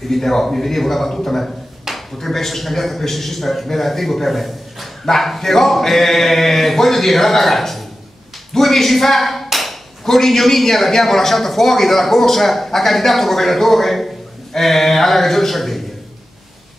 eviterò, mi veniva una battuta ma potrebbe essere scambiata per sessista, me la tengo per me. Ma però eh, voglio dire, la Baracci, due mesi fa con ignominia l'abbiamo lasciata fuori dalla corsa a candidato governatore eh, alla regione Sardegna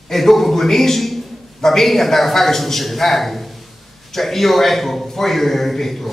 e dopo due mesi va bene andare a fare il sottosegretario. Cioè io ecco, poi ripeto,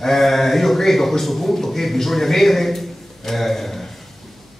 eh, io credo a questo punto che bisogna avere, eh,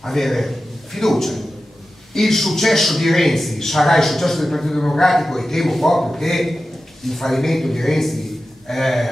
avere fiducia. Il successo di Renzi sarà il successo del Partito Democratico e temo proprio che il fallimento di Renzi eh,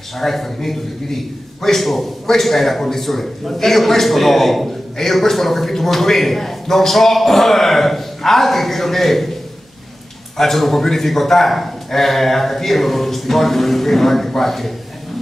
sarà il fallimento del PD. Questo- questa è la condizione. E io questo l'ho, e io questo l'ho capito molto bene. Non so, altri credo che facciano un po' più difficoltà eh, a capirlo, lo testimoniano, credo anche qualche,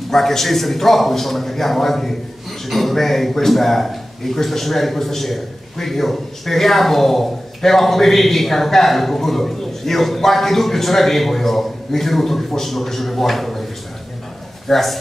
qualche assenza di troppo, insomma, che abbiamo anche, secondo me, in questa, in questa sera, in questa sera. Quindi io speriamo, però come vedi, caro Carlo, concludo, io qualche dubbio ce l'avevo, io ho ritenuto che fosse un'occasione buona per manifestare. Grazie.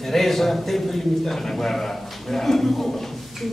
Teresa, tempo limitato. Una guerra. Anche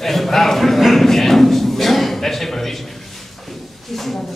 Eh, bravo, eh. Te sei bravissimo.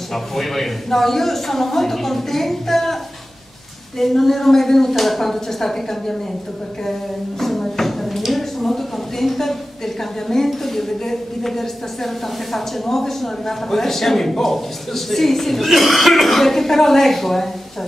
Ma poi vai. No, io sono molto contenta e non ero mai venuta da quando c'è stato il cambiamento perché non sono mai riuscita a venire, sono molto contenta del cambiamento, di vedere, di vedere stasera tante facce nuove, sono arrivata Poi che presto. siamo in pochi stasera. Sì, sì, perché però leggo, eh, cioè.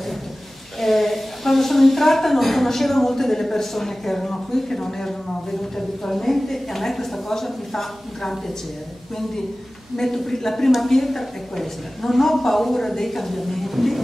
Eh, quando sono entrata non conoscevo molte delle persone che erano qui, che non erano venute abitualmente e a me questa cosa mi fa un gran piacere. Quindi metto la prima pietra è questa. Non ho paura dei cambiamenti,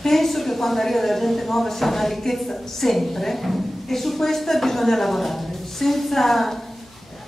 penso che quando arriva della gente nuova sia una ricchezza sempre e su questa bisogna lavorare. Senza...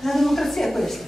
La democrazia è questa.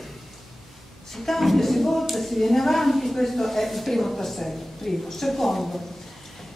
Si cambia, si vota, si viene avanti, questo è il primo tassello. Primo. Secondo,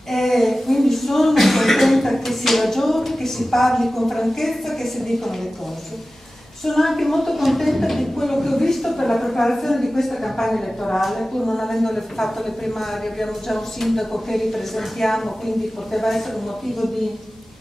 eh, quindi sono contenta che si ragioni, che si parli con franchezza, che si dicono le cose. Sono anche molto contenta di quello che ho visto per la preparazione di questa campagna elettorale, pur non avendo fatto le primarie, abbiamo già un sindaco che ripresentiamo, quindi poteva essere un motivo di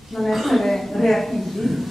non essere reattivi.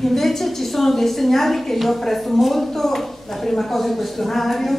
Invece ci sono dei segnali che io apprezzo molto, la prima cosa è il questionario,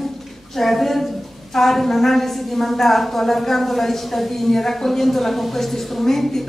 cioè aver, fare un'analisi di mandato, allargandola ai cittadini, raccogliendola con questi strumenti,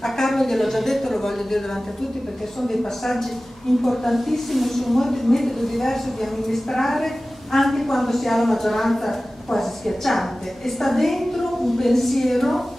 a Carlo gliel'ho già detto, lo voglio dire davanti a tutti perché sono dei passaggi importantissimi su un metodo diverso di amministrare anche quando si ha la maggioranza quasi schiacciante e sta dentro un pensiero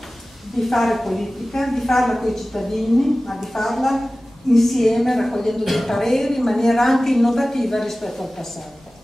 di fare politica, di farla con i cittadini, ma di farla insieme, raccogliendo dei pareri in maniera anche innovativa rispetto al passato.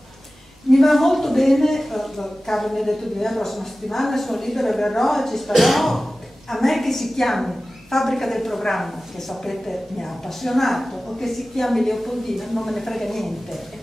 Mi va molto bene, eh, Carlo mi ha detto di venire la prossima settimana, sono libera, verrò e ci starò. A me che si chiami Fabbrica del Programma, che sapete mi ha appassionato, o che si chiami Leopoldina, non me ne frega niente.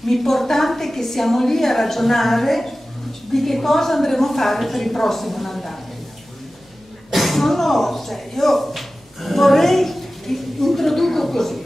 L'importante è che siamo lì a ragionare di che cosa andremo a fare per il prossimo mandato. Sono, cioè, io vorrei, introduco così,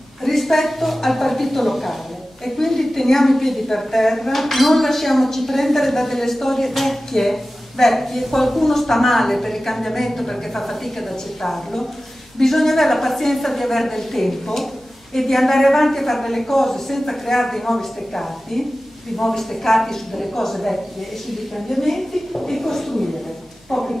rispetto al partito locale e quindi teniamo i piedi per terra, non lasciamoci prendere da delle storie vecchie, vecchie, qualcuno sta male per il cambiamento perché fa fatica ad accettarlo, bisogna avere la pazienza di avere del tempo e di andare avanti a fare delle cose senza creare dei nuovi steccati, di nuovi steccati su delle cose vecchie e su dei cambiamenti e costruire. Poche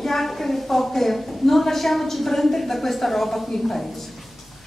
chiacchiere, poche... non lasciamoci prendere da questa roba qui in paese.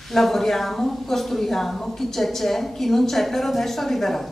Lavoriamo, costruiamo, chi c'è c'è, chi non c'è per adesso arriverà,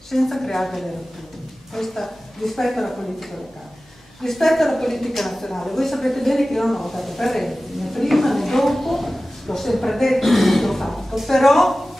senza creare delle rotture. questa, rispetto alla politica locale. Rispetto alla politica nazionale, voi sapete bene che io non ho votato per Renzi, né prima né dopo, l'ho sempre detto, l'ho fatto, però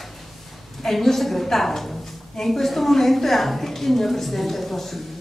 è il mio segretario e in questo momento è anche il mio Presidente del Consiglio.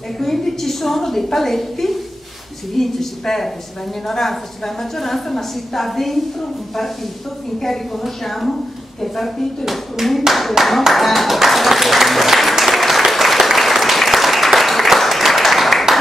E quindi ci sono dei paletti, si vince, si perde, si va in minoranza, si va in maggioranza, ma si sta dentro un partito finché riconosciamo che il partito è lo strumento della nostra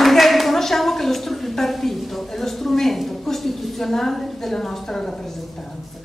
finché riconosciamo che il partito è lo strumento costituzionale della nostra rappresentanza.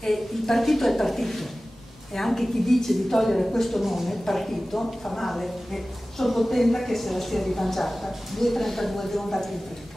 E il partito è partito. E anche chi dice di togliere questo nome, il partito, fa male. E sono contenta che se la sia rimangiata. 2,32 devo andare in fretta.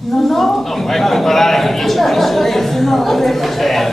Non ho... No, vai a preparare che dice. No, vabbè. Cioè,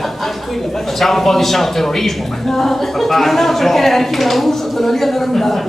facciamo un po' di terrorismo, ma No, no, no, perché anch'io la uso, quello lì allora non va.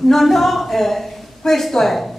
Non ho, eh, questo è,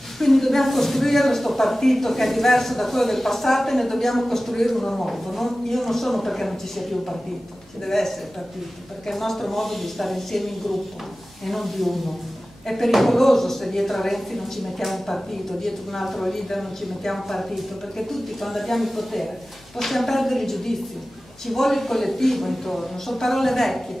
quindi dobbiamo costruire questo partito che è diverso da quello del passato e ne dobbiamo costruire uno nuovo. Non- io non sono perché non ci sia più un partito, ci deve essere il partito, perché è il nostro modo di stare insieme in gruppo e non di uno. È pericoloso se dietro a Renzi non ci mettiamo un partito, dietro un altro leader non ci mettiamo un partito, perché tutti quando abbiamo il potere possiamo perdere il giudizio, ci vuole il collettivo intorno, sono parole vecchie,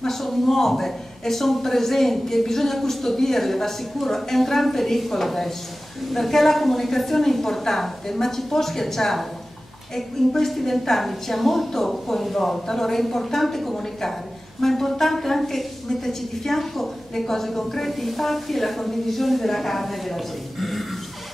ma sono nuove e sono presenti e bisogna custodirle, va sicuro, è un gran pericolo adesso, perché la comunicazione è importante, ma ci può schiacciare e in questi vent'anni ci ha molto coinvolta, allora è importante comunicare, ma è importante anche metterci di fianco le cose concrete, i fatti e la condivisione della carne della gente.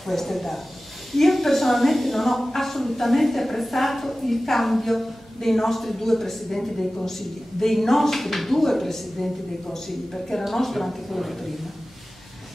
Questo è il dato. Io personalmente non ho assolutamente apprezzato il cambio dei nostri due presidenti dei consigli, dei nostri due presidenti dei consigli, perché era nostro anche quello di prima.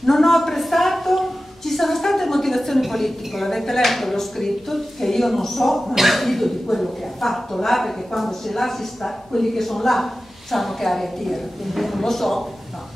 Non ho apprezzato, ci sono state motivazioni politiche, l'avete letto, l'ho scritto, che io non so, ma mi fido di quello che ha fatto là, perché quando si è là si sta, quelli che sono là sanno che aria tira, quindi io non lo so. no.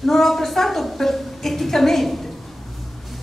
Non ho apprezzato per- eticamente,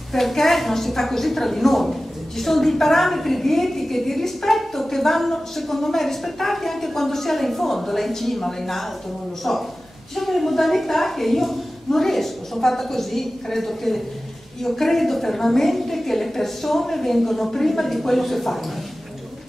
perché non si fa così tra di noi. Ci sono dei parametri di etica e di rispetto che vanno, secondo me, rispettati anche quando si è là in fondo, là in cima, là in alto, non lo so. Ci sono delle modalità che io non riesco, sono fatta così, credo che, io credo fermamente che le persone vengono prima di quello che fanno.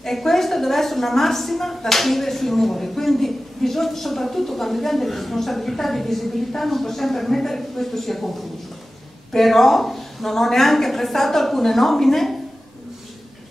E questa deve essere una massima da scrivere sui muri, quindi bisogna, soprattutto quando abbiamo delle responsabilità di visibilità non possiamo permettere che questo sia confuso. Però non ho neanche apprezzato alcune nomine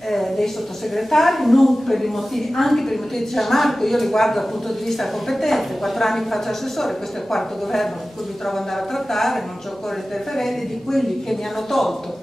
eh, dei sottosegretari, per motivi, anche per i motivi di diceva Marco, io li guardo dal punto di vista competente, quattro anni che faccio assessore, questo è il quarto governo in cui mi trovo ad andare a trattare, non c'è ancora interferenti, di quelli che mi hanno tolto,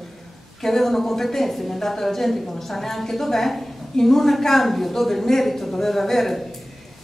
che avevano competenze, mi è andata la gente che non sa neanche dov'è, in un cambio dove il merito doveva avere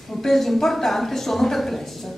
un peso importante, sono perplessa.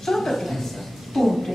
Sono perplessa, punto.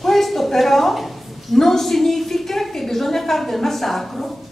Questo però non significa che bisogna fare del massacro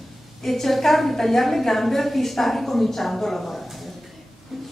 e cercare di tagliare le gambe a chi sta ricominciando a lavorare.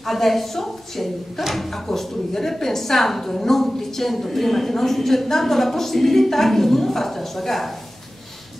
Adesso si aiuta a costruire pensando e non dicendo prima che non succede, dando la possibilità che ognuno faccia la sua gara.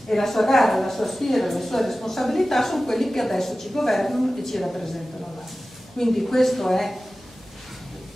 E la sua gara, la sua sfida, le sue responsabilità sono quelli che adesso ci governano e ci rappresentano là. Quindi questo è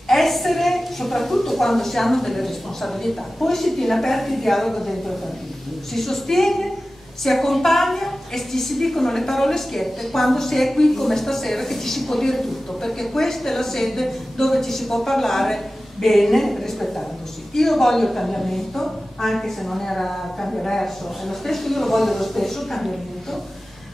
essere, soprattutto quando si hanno delle responsabilità. Poi si tiene aperto il dialogo dentro il partito, si sostiene, si accompagna e ci si dicono le parole schiette quando si è qui come stasera che ci si può dire tutto, perché questa è la sede dove ci si può parlare bene rispettandosi. Io voglio il cambiamento, anche se non era cambiaverso, è lo stesso, io lo voglio lo stesso il cambiamento.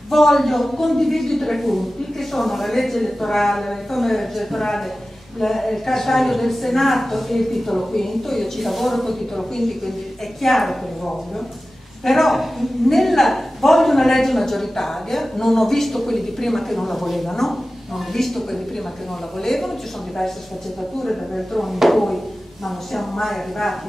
Voglio, condivido i tre punti che sono la legge elettorale, la riforma elettorale, il taglio del Senato e il titolo quinto, io ci lavoro con il titolo quinto, quindi è chiaro che lo voglio. Però nella, voglio una legge maggioritaria, non ho visto quelli di prima che non la volevano, non ho visto quelli di prima che non la volevano, ci sono diverse sfaccettature da Veltroni in poi, ma non siamo mai arrivati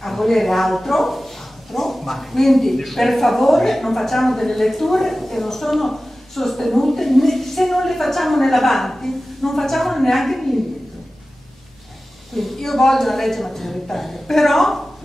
a volere altro, altro. quindi per favore non facciamo delle letture che non sono sostenute, né- se non le facciamo nell'avanti non facciamo neanche nell'indietro. Quindi io voglio una legge maggioritaria, però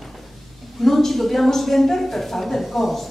ci dobbiamo svendere per fare delle cose.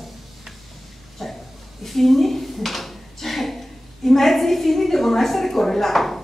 Cioè, i fini, cioè, i mezzi e i fini devono essere correlati.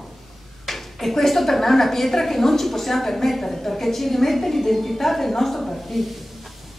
E questo per me è una pietra che non ci possiamo permettere, perché ci rimette l'identità del nostro partito.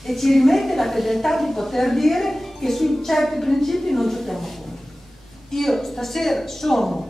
e ci rimette la fedeltà di poter dire che su certi principi non giochiamo contro. Io stasera sono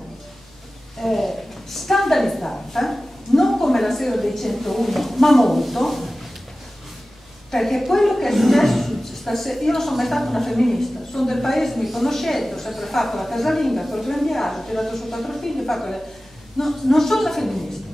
eh, scandalizzata, non come la sera dei 101, ma molto, perché quello che è successo io non sono mai stata una femminista, sono del paese, mi conoscete, ho sempre fatto la casalinga col grandiato, ho tirato su quattro figli, ho fatto le... no, non sono una femminista,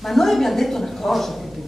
ma noi abbiamo detto una cosa proprio.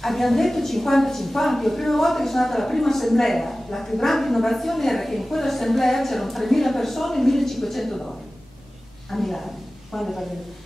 Abbiamo detto 50-50, io prima volta che sono andata alla prima assemblea, la più grande innovazione era che in quell'assemblea c'erano 3.000 persone e 1.500 dollari a Milano.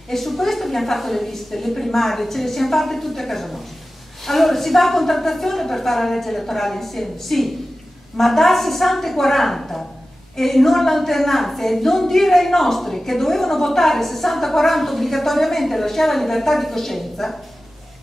E su questo abbiamo fatto le liste, le primarie, ce le siamo fatte tutte a casa nostra. Allora, si va a contrattazione per fare la legge elettorale insieme? Sì, ma da 60 e 40 e non l'alternanza e non dire ai nostri che dovevano votare 60-40 obbligatoriamente e lasciare la libertà di coscienza,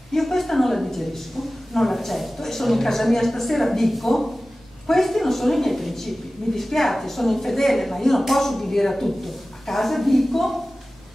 io questa non la digerisco, non l'accetto e sono in casa mia stasera, dico, questi non sono i miei principi, mi dispiace, sono infedele, ma io non posso ubbidire a tutto. A casa dico,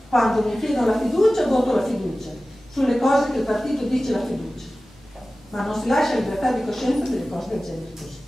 quando mi chiedono la fiducia, voto la fiducia, sulle cose che il partito dice la fiducia ma non si lascia libertà di coscienza delle cose del genere così.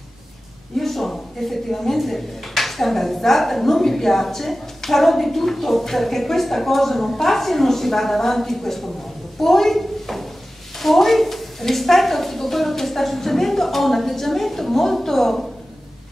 Io sono effettivamente scandalizzata, non mi piace, farò di tutto perché questa cosa non passi e non si vada avanti in questo modo. Poi, poi rispetto a tutto quello che sta succedendo ho un atteggiamento molto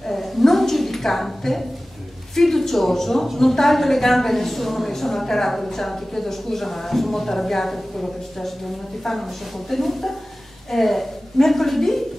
eh, non giudicante, fiducioso, non taglio le gambe a nessuno, mi sono alterato, diciamo, ti chiedo scusa ma sono molto arrabbiata di quello che è successo due minuti fa, non mi sono contenuta eh, mercoledì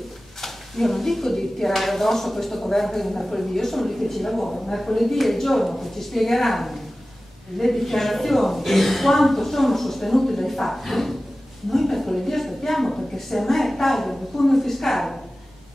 io non dico di tirare addosso questo governo il mercoledì, io sono lì che ci lavoro. Mercoledì è il giorno che ci spiegheranno le dichiarazioni quanto sono sostenute dai fatti. Noi mercoledì aspettiamo perché se a me taglio il cuneo fiscale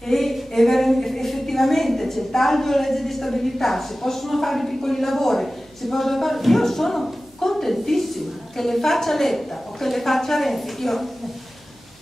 e, effettivamente c'è il taglio alla legge di stabilità, si possono fare piccoli lavori, si possono fare... io sono contentissima che le faccia Letta o che le faccia Renzi, io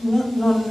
non, non,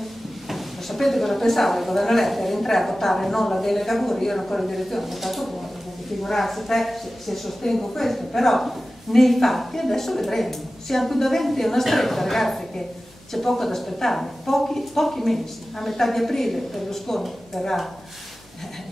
sapete cosa pensavo, il governo Letta era in a votare non la delega pure, io ero ancora in direzione, ho votato contro, quindi figurarsi te se, se, sostengo questo, però nei fatti adesso vedremo, siamo qui davanti a una stretta ragazzi che c'è poco da aspettare, pochi, pochi mesi, a metà di aprile per lo sconto verrà,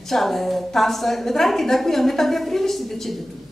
c'ha le tasse, vedrai che da qui a metà di aprile si decide tutto,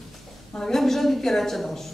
non abbiamo bisogno di tirarci addosso.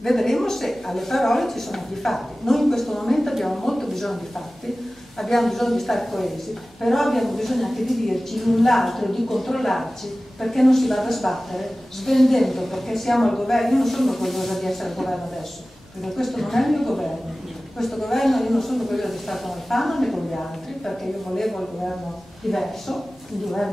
Vedremo se alle parole ci sono anche i fatti. Noi in questo momento abbiamo molto bisogno di fatti, abbiamo bisogno di stare coesi, però abbiamo bisogno anche di dirci l'un l'altro di controllarci perché non si vada a sbattere svendendo perché siamo al governo. Io non sono orgogliosa di essere al governo adesso, perché questo non è il mio governo. Questo governo io non sono orgogliosa di stare con Alfano né con gli altri, perché io volevo il governo diverso, un governo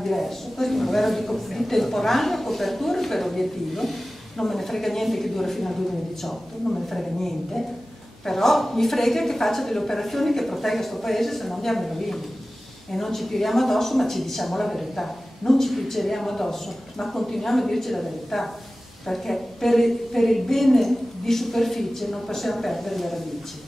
diverso. Questo è un governo di, di temporanea copertura per obiettivo non me ne frega niente che dura fino al 2018, non me ne frega niente, però mi frega che faccia delle operazioni che protegga questo paese se non andiamo in rovina. E non ci tiriamo addosso ma ci diciamo la verità, non ci picceriamo addosso ma continuiamo a dirci la verità, perché per, per il bene di superficie non possiamo perdere le radici.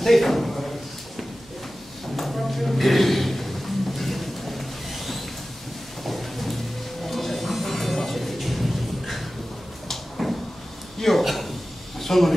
Stefano.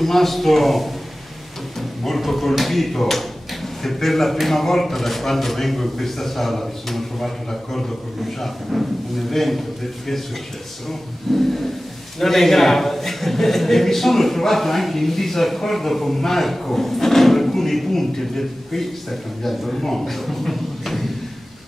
Rimasto molto colpito che per la prima volta da quando vengo in questa sala mi sono trovato d'accordo con Luciano, un evento che è successo. Non è grave. E mi sono trovato anche in disaccordo con Marco su alcuni punti, e detto qui sta cambiando il mondo.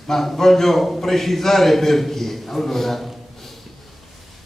Ma voglio precisare perché. Allora,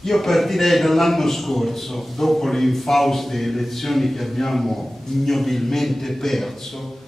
io partirei dall'anno scorso, dopo le infauste elezioni che abbiamo ignobilmente perso,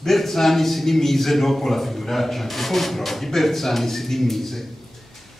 Bersani si dimise dopo la figuraccia anche con Prodi, Bersani si dimise.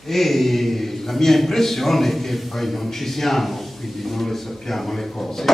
E la mia impressione è che poi non ci siamo, quindi non le sappiamo le cose,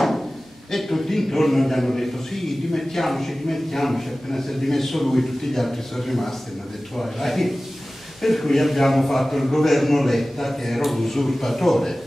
e tutti intorno gli hanno detto sì, dimettiamoci, dimettiamoci, appena si è dimesso lui tutti gli altri sono rimasti e hanno detto vai, vai per cui abbiamo fatto il governo Letta che era un usurpatore,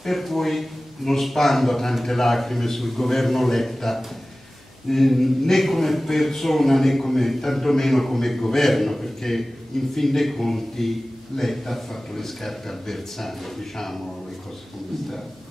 per cui non spando tante lacrime sul governo Letta eh, né come persona né come, tantomeno come governo, perché in fin dei conti Letta ha fatto le scarpe a Bersani, diciamo le cose come stanno.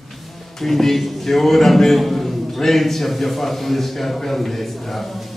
quindi che ora Renzi abbia fatto le scarpe a letta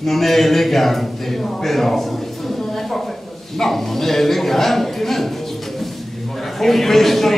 non è elegante, però Non è proprio così. no, non è elegante. ma- Con questo,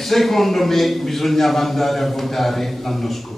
secondo me, bisognava andare a votare l'anno scorso.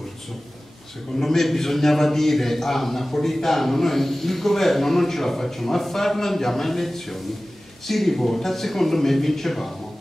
Secondo me bisognava dire a Napolitano, noi il governo non ce la facciamo a farlo, andiamo a elezioni. Si rivota, secondo me vincevamo.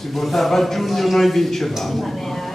Si votava a giugno, noi vincevamo.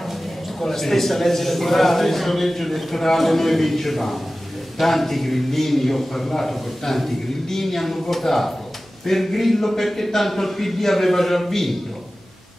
Con la stessa legge Con elettorale. la stessa legge elettorale noi vincevamo. Tanti grillini, io ho parlato con tanti grillini, hanno votato per Grillo perché tanto il PD aveva già vinto.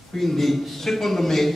Quindi secondo me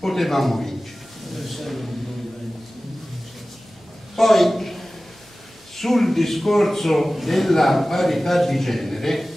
potevamo vincere. Poi sul discorso della parità di genere,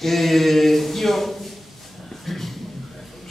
eh, io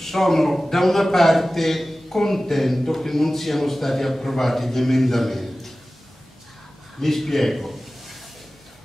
sono da una parte contento che non siano stati approvati gli emendamenti. Mi spiego.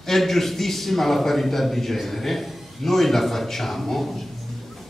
È giustissima la parità di genere, noi la facciamo,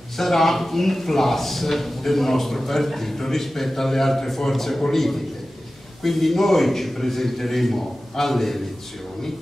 sarà un plus del nostro partito rispetto alle altre forze politiche. Quindi noi ci presenteremo alle elezioni,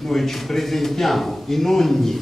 noi ci presentiamo in ogni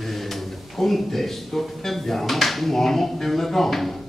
eh, contesto che abbiamo un uomo e una donna.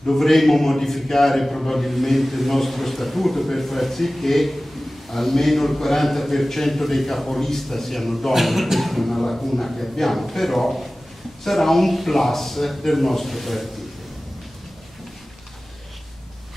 Dovremo modificare probabilmente il nostro statuto per far sì che almeno il 40% dei capolista siano donne, questa è una lacuna che abbiamo, però sarà un plus del nostro partito.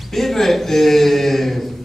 Per eh,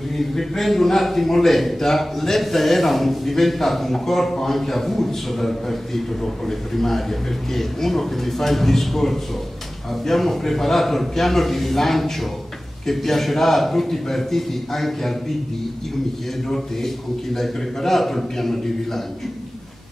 riprendo un attimo Letta, Letta era un- diventato un corpo anche avulso dal partito dopo le primarie, perché uno che mi fa il discorso abbiamo preparato il piano di rilancio che piacerà a tutti i partiti, anche al PD, io mi chiedo te con chi l'hai preparato il piano di rilancio?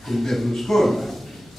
Con Berlusconi,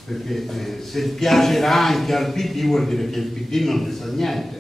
perché eh, se piacerà anche al PD vuol dire che il PD non ne sa niente.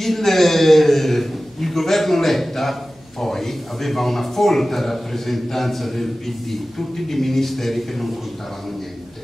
Il, eh, il governo Letta poi aveva una folta rappresentanza del PD, tutti di ministeri che non contavano niente.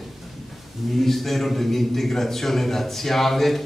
Il Ministero dell'integrazione razziale,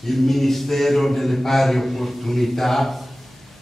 il Ministero delle pari opportunità,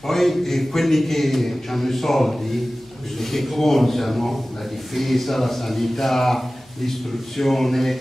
poi eh, quelli che hanno i soldi, quelli che contano, la difesa, la sanità, l'istruzione,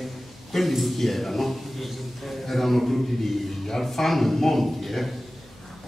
quelli di chi erano? Erano tutti di Alfano e Monti, eh?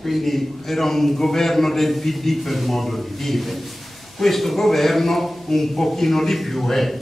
quindi era un governo del PD per modo di dire. Questo governo un pochino di più è,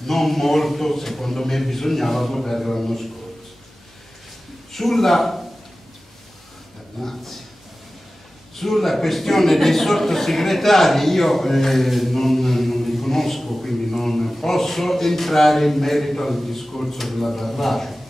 non molto, secondo me bisognava votare l'anno scorso. Sulla, sulla questione dei sottosegretari io eh, non, non li conosco, quindi non posso entrare in merito al discorso della Barracio.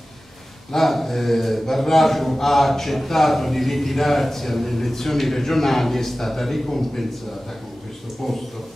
La eh, Barracio ha accettato di ritirarsi alle elezioni regionali, è stata ricompensata con questo posto.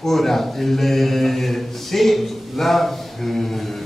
Ora, il- se la eh,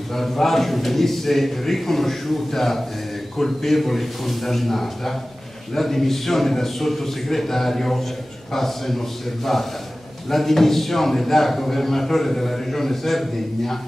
Barracio venisse riconosciuta eh, colpevole e condannata, la dimissione da sottosegretario passa inosservata. La dimissione da governatore della regione Sardegna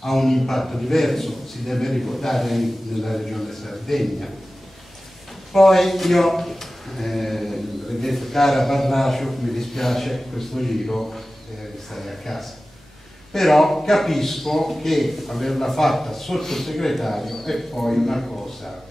ha un impatto diverso, si deve rivotare in- nella regione Sardegna. Poi io, eh, cara Barracio, mi dispiace questo giro, eh, stare a casa. Però capisco che averla fatta sottosegretario è poi una cosa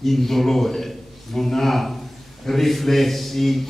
indolore, non ha riflessi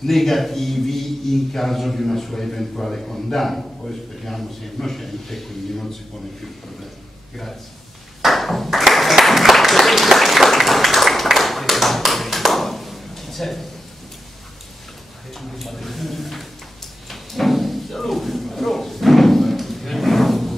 negativi in caso di una sua eventuale condanna. Poi speriamo sia innocente e quindi non si pone più il problema. Grazie.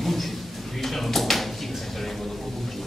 Bucci, dice non so chi che sempre vengo dopo Bucci.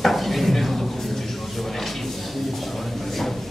Chi vedi vengo dopo Bucci sono giovane anch'io.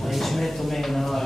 Non ci metto meno. no?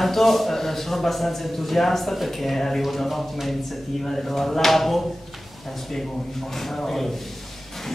Intanto eh, sono abbastanza entusiasta perché arrivo da un'ottima iniziativa del Labo, la spiego in poche parole.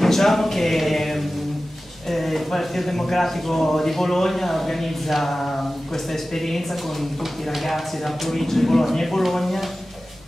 Diciamo che mh, eh, il Partito Democratico di Bologna organizza questa esperienza con tutti i ragazzi da provincia di Bologna e Bologna.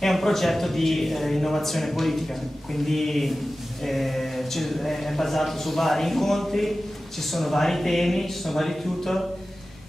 È un progetto di eh, innovazione politica, quindi eh, è basato su vari incontri, ci sono vari temi, ci sono vari tutor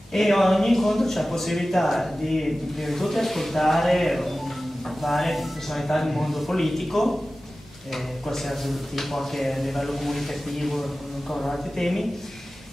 e ogni incontro c'è la possibilità di prima di tutto ascoltare um, varie personalità del mondo politico, eh, qualsiasi tipo anche a livello comunicativo, con altri temi,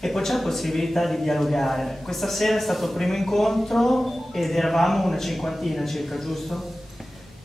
e poi c'è la possibilità di dialogare. Questa sera è stato il primo incontro ed eravamo una cinquantina circa, giusto?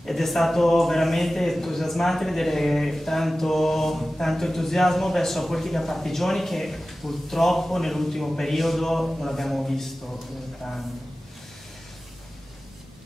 Ed è stato veramente entusiasmante vedere tanto, tanto entusiasmo verso la politica partigiani che purtroppo nell'ultimo periodo non abbiamo visto tanto.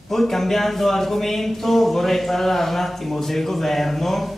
Poi cambiando argomento vorrei parlare un attimo del governo,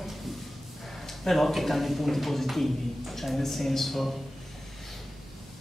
però toccando i punti positivi, cioè nel senso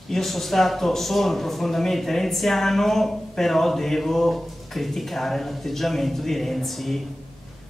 io sono stato, sono profondamente renziano, però devo criticare l'atteggiamento di Renzi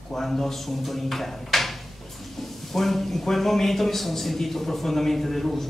quando ha assunto l'incarico. In quel momento mi sono sentito profondamente deluso.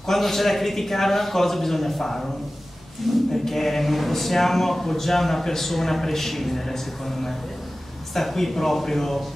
Quando c'è da criticare una cosa bisogna farlo, perché non possiamo appoggiare una persona a prescindere, secondo me. Sta qui proprio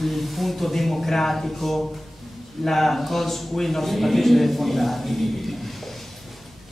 il punto democratico, la cosa su cui il nostro partito deve fondare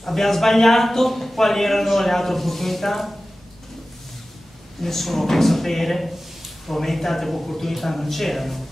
abbiamo sbagliato, quali erano le altre opportunità? Nessuno può sapere, probabilmente altre opportunità non c'erano.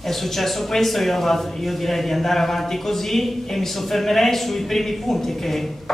È successo questo, io, io, direi di andare avanti così e mi soffermerei sui primi punti che,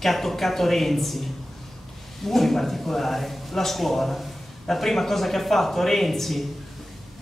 che ha toccato Renzi, uno in particolare, la scuola. La prima cosa che ha fatto Renzi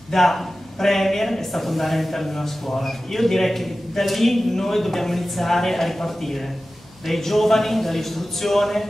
da Premier è stato andare all'interno di una scuola. Io direi che da lì noi dobbiamo iniziare a ripartire, dai giovani, dall'istruzione,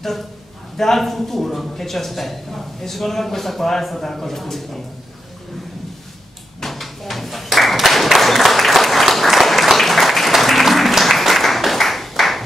da, dal futuro che ci aspetta. E secondo me questa qua è stata una cosa positiva.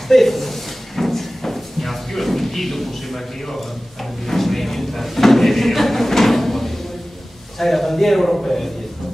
Stefano. Io lo dopo sembra che io abbia bandiera europea dietro.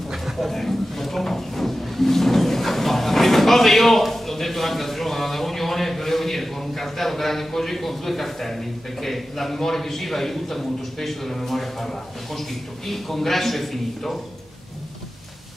La prima cosa io, l'ho detto anche l'altro giorno alla riunione, volevo dire con un cartello grande così, con due cartelli, perché la memoria visiva aiuta molto spesso della memoria parlata, con scritto il congresso è finito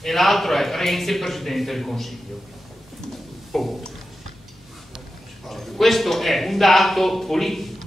e l'altro è Renzi il Presidente del Consiglio. Punto. Questo è un dato politico,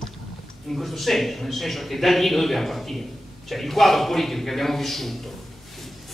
in questo senso, nel senso che da lì noi dobbiamo partire. Cioè il quadro politico che abbiamo vissuto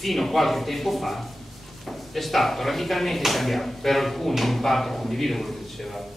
fino a qualche tempo fa è stato radicalmente cambiato, per alcuni in parte condivido quello che diceva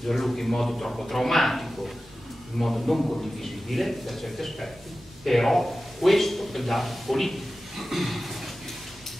Gianluca in modo troppo traumatico, in modo non condivisibile per certi aspetti, però questo è il dato politico.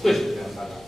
Questo dobbiamo parlare.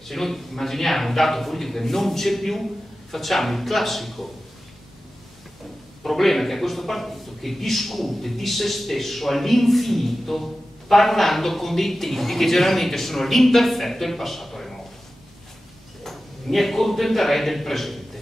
Se noi immaginiamo un dato politico che non c'è più, facciamo il classico problema che ha questo partito che discute di se stesso all'infinito parlando con dei tempi che generalmente sono l'imperfetto e il passato remoto. Mi accontenterei del presente,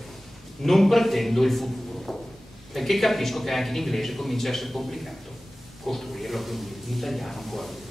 non pretendo il futuro, perché capisco che anche in inglese comincia a essere complicato costruirlo, quindi in italiano ancora più.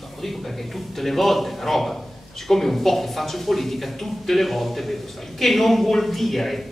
No, lo dico perché tutte le volte la roba, siccome un po' che faccio politica, tutte le volte vedo questo, che non vuol dire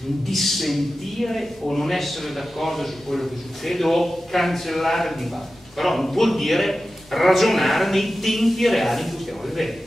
dissentire o non essere d'accordo su quello che succede o cancellare il dibattito, però non vuol dire ragionare nei tempi reali in cui stiamo vivendo.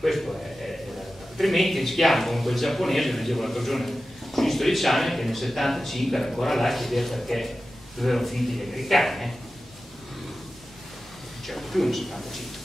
Questo è, è, altrimenti rischiamo come quel giapponese, leggevo l'altro giorno su History Channel che nel 75 era ancora là a chiedere perché dove erano finiti gli americani, eh? non c'erano più nel 75.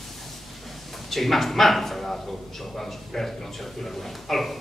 C'è rimasto male, tra l'altro, quando ho scoperto che non c'era più la guerra. Allora,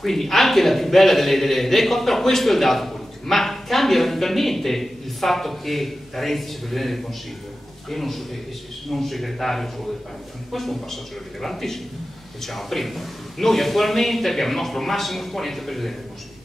quindi anche la più bella delle, delle, cose, però questo è il dato politico. Ma cambia radicalmente il fatto che Renzi sia Presidente del Consiglio e non, non segretario solo del Parlamento. Questo è un passaggio rilevantissimo, diciamo prima. Noi attualmente abbiamo il nostro massimo esponente Presidente del Consiglio,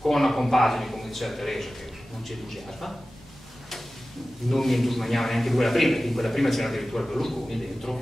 con una compagine, come diceva Teresa, che non ci entusiasma, non mi entusiasmava neanche lui la prima, perché in quella prima c'era addirittura Berlusconi dentro,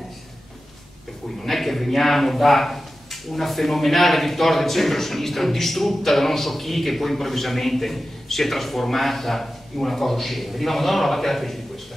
per cui non è che veniamo da una fenomenale vittoria del centro-sinistra distrutta da non so chi che poi improvvisamente si è trasformata in una cosa. Veniamo da una roba che era peggio di questa.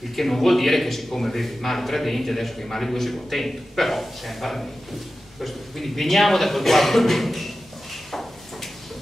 Il che non vuol dire che siccome avevi il male tre denti adesso che male due sei contento, però sempre Questo- quindi veniamo da quel quadro.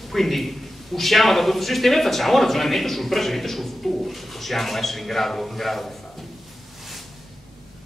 Quindi usciamo da questo sistema e facciamo un ragionamento sul presente e sul futuro, se possiamo essere in grado, in grado di farlo.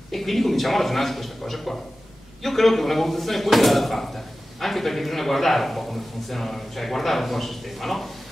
E quindi cominciamo a ragionare su questa cosa qua. Io credo che una valutazione politica vada fatta, anche perché bisogna guardare un po' come funziona, cioè guardare un po' il sistema, no?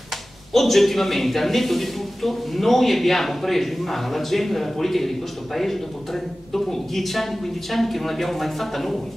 Oggettivamente, al netto di tutto, noi abbiamo preso in mano l'agenda della politica di questo paese dopo, tre- dopo 10 anni, 15 anni che non l'abbiamo mai fatta noi.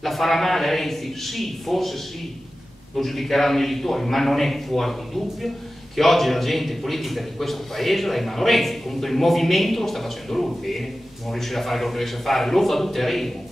La farà male Renzi? Sì, forse sì, lo giudicheranno gli elettori, ma non è fuori di dubbio che oggi la gente politica di questo paese la in mano Renzi, comunque il movimento lo sta facendo lui, bene, non riuscirà a fare quello che riesce a fare, lo valuteremo,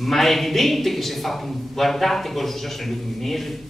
ma è evidente che se fa, guardate cosa è successo negli ultimi mesi,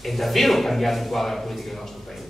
è davvero cambiato il quadro della politica del nostro paese.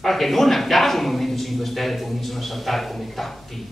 Perché non a caso il Movimento 5 Stelle cominciano a saltare come tappi,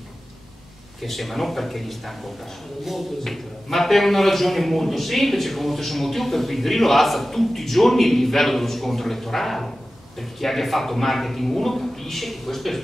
che sembra non perché gli sta incontrando, Sono molto esiterato. ma per una ragione molto semplice, con lo stesso motivo per cui Grillo alza tutti i giorni il livello dello scontro elettorale, perché chi abbia fatto marketing 1 capisce che questo è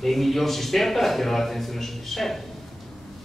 è il miglior sistema per attirare l'attenzione su di sé.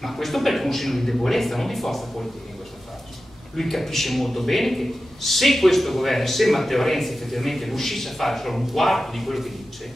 Ma questo perché è un segno di debolezza, non di forza politica in questa fase. Lui capisce molto bene che se questo governo, se Matteo Renzi effettivamente riuscisse a fare solo un quarto di quello che dice,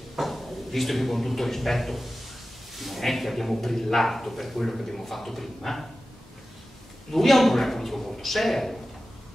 visto che con tutto rispetto non è che abbiamo brillato per quello che abbiamo fatto prima, lui ha un problema politico molto serio.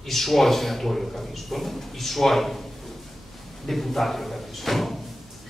I suoi senatori lo capiscono, i suoi deputati lo capiscono,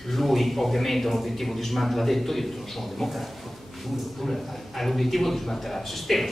lui ovviamente ha un obiettivo di smantellare, l'ha detto, io non sono democratico, ha- l'obiettivo di smantellare il sistema.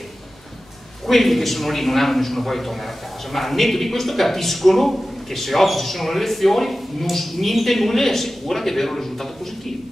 Quelli che sono lì non hanno nessuna voglia di tornare a casa, ma al netto di questo capiscono che se oggi ci sono le elezioni, non niente nulla le assicura di avere un risultato positivo.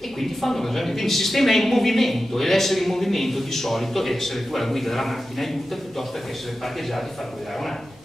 E quindi fanno un ragionamento. Quindi il sistema è in movimento e l'essere in movimento di solito, essere tu alla guida della macchina, aiuta piuttosto che essere parcheggiati e far guidare un'auto.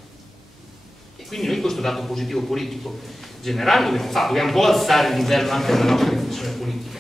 E quindi noi questo dato positivo politico generale dobbiamo fare, dobbiamo un po' alzare il livello anche della nostra riflessione politica.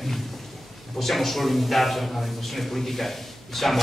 Possiamo solo limitarci a una riflessione politica, diciamo,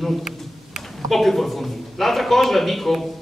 non- un po' più approfondita. L'altra cosa la dico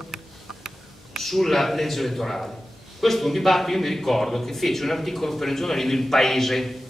sulla legge elettorale. Questo è un dibattito, io mi ricordo che fece un articolo per il giornalino Il Paese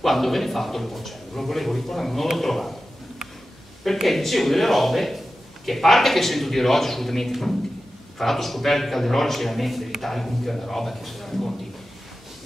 quando venne fatto il processo, lo volevo ricordare, non l'ho trovato. Perché dicevo delle robe che a parte che sento dire oggi assolutamente. Tra l'altro scoperto che Calderone si lamenta dell'Italia, comunque è una roba che se la racconti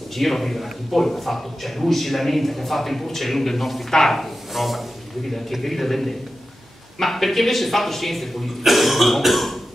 giro, arrivano anche poi, ha fatto, cioè lui si lamenta che ha fatto il porcellum del nostro Italia, una roba che grida, che grida vendetta. Ma perché avesse fatto scienze politiche?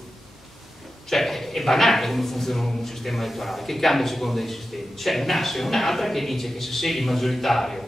Cioè, è banale come funziona un sistema elettorale, che cambia a seconda dei sistemi. C'è un'asse e un'altra che dice che se sei maggioritario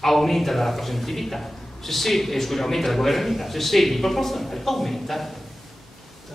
aumenta la rappresentatività, se sei, eh, scusa, aumenta la governabilità, se sei proporzionale aumenta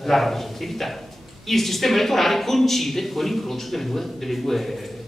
la rappresentatività. Il sistema elettorale coincide con l'incrocio delle due, delle due,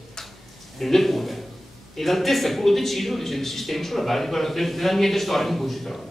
delle due curve e l'altezza a cui lo decidono decide il sistema sulla base dell'ambiente storico in cui si trova.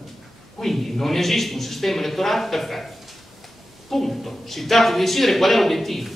Quindi non esiste un sistema elettorale perfetto. Punto. Si tratta di decidere qual è l'obiettivo.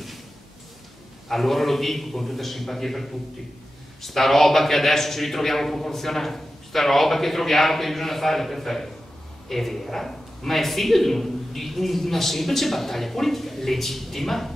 Allora lo dico con tutta simpatia per tutti. Sta roba che adesso ci ritroviamo proporzionati, sta roba che troviamo che bisogna fare perfetto. È vera, ma è figlio di, un- di una semplice battaglia politica, legittima,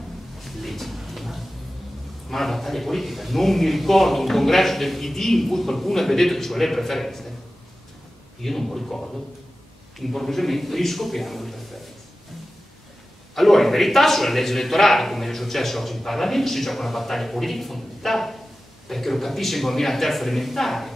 legittima, ma una battaglia politica. Non mi ricordo un congresso del PD in cui qualcuno abbia detto che ci vuole le preferenze. Io non lo ricordo. Improvvisamente riscopriamo le preferenze. Allora, in verità, sulla legge elettorale, come è successo oggi in Parlamento, si gioca una battaglia politica fondamentale, perché lo capisce il bambino a terza elementare,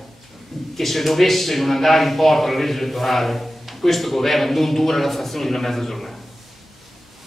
che se dovesse non andare in porto la legge elettorale, questo governo non dura la frazione di una mezza giornata.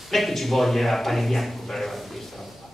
Non è che ci voglia pane bianco per arrivare a questa roba.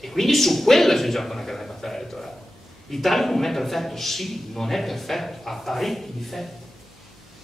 E quindi su quella si gioca una grande battaglia elettorale. L'Italia non è perfetto, sì, non è perfetto, ha parecchi difetti.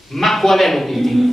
Ma qual è l'obiettivo?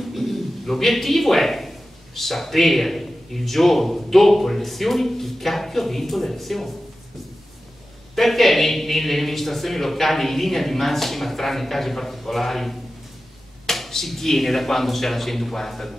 L'obiettivo è sapere il giorno dopo le elezioni chi cacchio ha vinto le elezioni. Perché nelle amministrazioni locali in linea di massima, tranne casi particolari, si tiene da quando c'è la 142?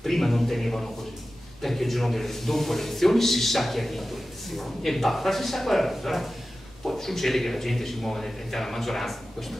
Prima non tenevano così, perché il giorno delle, dopo le elezioni si sa chi ha vinto le elezioni e basta, si sa qual è la maggioranza. Poi succede che la gente si muove della maggioranza, ma questo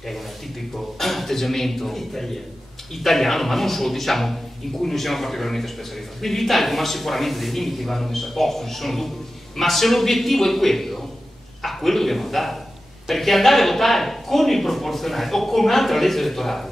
è un tipico atteggiamento Italiano. italiano, ma non solo, diciamo, in cui noi siamo particolarmente specializzati. Quindi l'Italia ha sicuramente dei limiti vanno messi a posto, non ci sono dubbi, ma se l'obiettivo è quello, a quello dobbiamo andare. Perché andare a votare con il proporzionale o con un'altra legge elettorale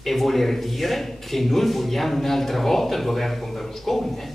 e voler dire che noi vogliamo un'altra volta il governo con Berlusconi, eh?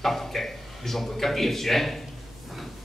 No, perché bisogna poi capirci, eh?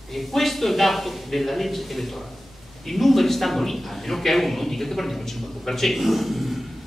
E questo è il dato della legge elettorale. I numeri stanno lì, a meno che uno non dica che prendiamo il 50%.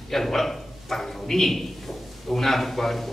E allora parliamo di niente. O un altro quadro.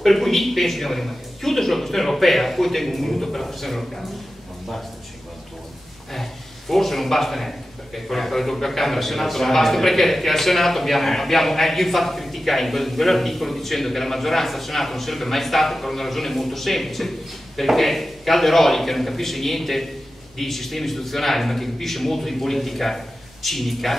Per cui lì penso di rimanere. Chiudo sulla questione europea, poi tengo un minuto per la questione europea. Non basta 51. Eh, forse non basta neanche, perché quello che ha detto per Camera e Senato non basta, perché, al Senato abbiamo, abbiamo eh, io infatti criticai in quel- in quell'articolo dicendo che la maggioranza al Senato non sarebbe mai stata per una ragione molto semplice, perché Calderoli, che non capisce niente di sistemi istituzionali, ma che capisce molto di politica cinica,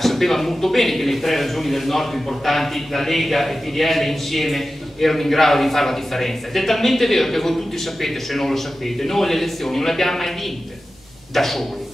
sapeva molto bene che le tre regioni del nord più importanti, la Lega e PDL insieme, erano in grado di fare la differenza. Ed è talmente vero che voi tutti sapete, se non lo sapete, noi le elezioni non le abbiamo mai vinte da soli.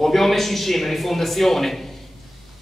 O abbiamo messo insieme Rifondazione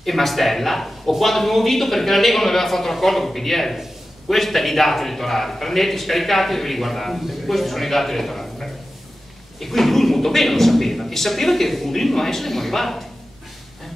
e Mastella, o quando abbiamo vinto perché la Lega non aveva fatto l'accordo con PDL. Questi sono i dati elettorali, prendete, scaricate e ve li guardate, questi sono i dati elettorali. E quindi lui molto bene lo sapeva, e sapeva che con Green Mai saremmo arrivati.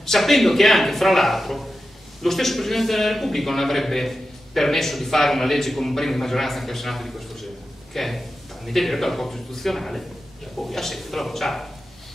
Sapendo che anche, fra l'altro, lo stesso Presidente della Repubblica non avrebbe permesso di fare una legge con un premio di maggioranza anche al Senato di questo genere, che è talmente che la Corte Costituzionale e poi ha seguito la bocciata.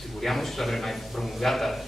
Figuriamoci se avrebbe mai promulgata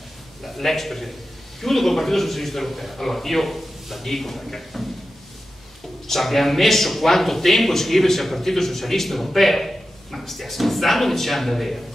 l'ex Presidente. Chiudo col Partito Socialista Europeo. Allora, io la dico perché ci abbiamo messo quanto tempo iscriversi al Partito Socialista Europeo, ma stiamo scherzando che hanno davvero.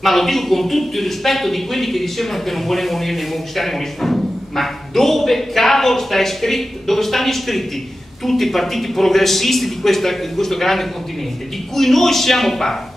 Ma lo dico con tutto il rispetto di quelli che dicevano che non volevano unire i cristiani i musulmani. Ma dove cavolo sta iscritto, dove stanno iscritti tutti i partiti progressisti di, questa- di questo grande continente, di cui noi siamo parte?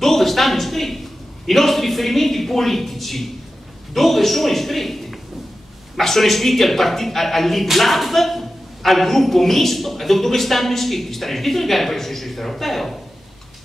Dove stanno iscritti? I nostri riferimenti politici, dove sono iscritti? Ma sono iscritti al all'IPLAB, al gruppo misto, do- dove stanno iscritti? Stanno iscritti nel Grande Partito Socialista Europeo,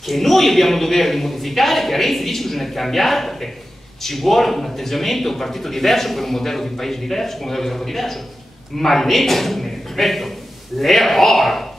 che noi abbiamo il dovere di modificare, che Renzi dice che bisogna cambiare perché ci vuole un atteggiamento, un partito diverso per un modello di paese diverso, un modello di Europa diverso, ma ne ripeto, l'errore.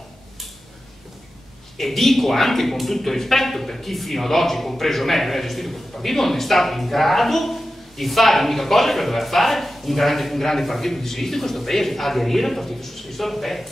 E dico anche con tutto rispetto per chi fino ad oggi, compreso me, aveva gestito questo partito, non è stato in grado di fare l'unica cosa che doveva fare un grande, un grande partito di sinistra in questo paese, aderire al Partito Socialista Europeo.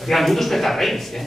Abbiamo dovuto aspettare Renzi, eh?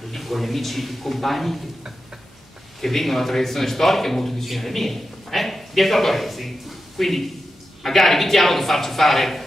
lo dico agli amici e compagni che, che vengono da tradizione storica molto vicine alle mie, eh? dietro a Renzi. Quindi magari evitiamo di farci fare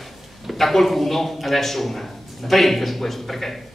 da qualcuno adesso una, una predica su questo, perché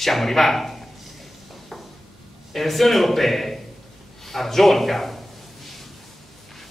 siamo arrivati. Elezioni europee, ha ragione Carlo,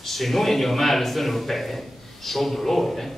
se noi andiamo mai alle elezioni europee, sono dolore, eh?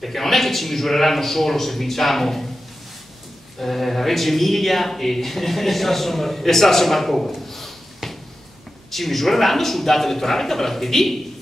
perché non è che ci misureranno solo se vinciamo eh, Reggio Emilia e, e Sasso Marcone. Ci misureranno sul dato elettorale che avrà il PD.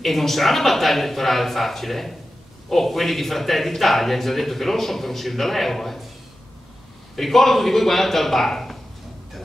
E non sarà una battaglia elettorale facile. eh. Oh, quelli di Fratelli d'Italia hanno già detto che loro sono per uscire dall'euro. Eh. Ricordo di voi quando andate al bar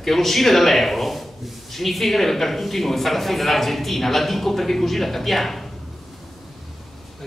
che uscire dall'euro significherebbe per tutti noi fare la fine dell'Argentina. La dico perché così la capiamo.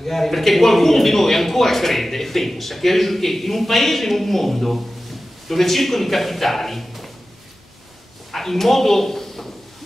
Perché qualcuno di noi ancora crede e pensa che in un paese, in un mondo dove circolano i capitali in modo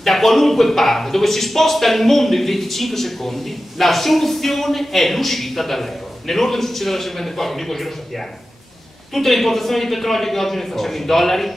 da qualunque parte, dove si sposta il mondo in 25 secondi, la soluzione è l'uscita dall'euro. Nell'ordine succede la seguente cosa, dico che lo sappiamo. Tutte le importazioni di petrolio che oggi ne facciamo in dollari,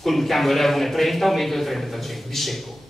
con il cambio dell'euro 1,30 aumento del 30%, di secco.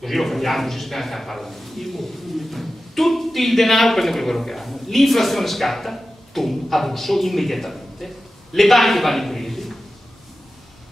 Così lo facciamo, così sappiamo che stiamo parlando tutti il denaro prendono quello che hanno, l'inflazione scatta, tum, abuso immediatamente, le banche vanno in crisi.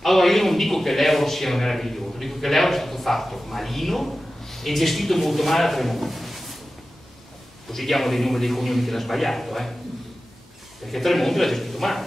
Allora io non dico che l'euro sia meraviglioso, dico che l'euro è stato fatto malino e gestito molto male a Tremonti. Così diamo dei nomi dei cognomi che l'ha sbagliato, eh? perché Tremonti l'ha gestito male,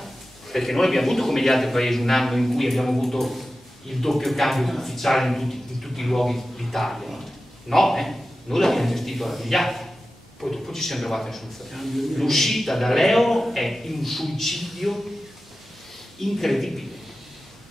perché noi abbiamo avuto come gli altri paesi un anno in cui abbiamo avuto il doppio cambio ufficiale in tutti, in tutti i luoghi d'Italia. No, no eh? noi l'abbiamo gestito alla migliaia, poi dopo ci siamo trovati in soluzione. L'uscita dall'euro è un suicidio incredibile,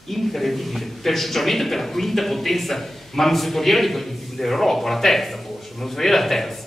incredibile, per, specialmente per la quinta potenza manufatturiera dell'Europa, la terza forse, manufatturiera la terza.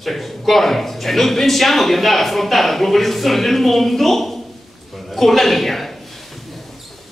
Cioè, ancora no. Cioè, noi pensiamo di andare a affrontare la globalizzazione del mondo con la linea.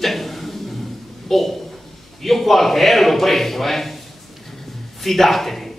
Cioè, o qualche euro l'ho preso, eh. Fidatevi,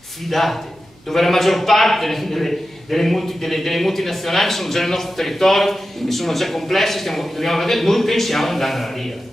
fidatevi, dove la maggior parte delle, delle, multi, delle, delle multinazionali sono già nel nostro territorio e sono già complesse, stiamo, vedere, noi pensiamo di andare nella lira.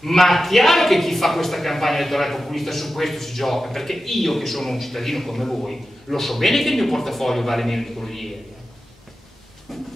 Ma chiaro che chi fa questa campagna elettorale populista su questo si gioca, perché io che sono un cittadino come voi, lo so bene che il mio portafoglio vale meno di quello di ieri.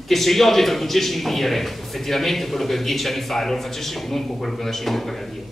Che se io oggi traducessi in lire effettivamente quello che dieci anni fa e lo facessi non con quello che adesso io paga Dio.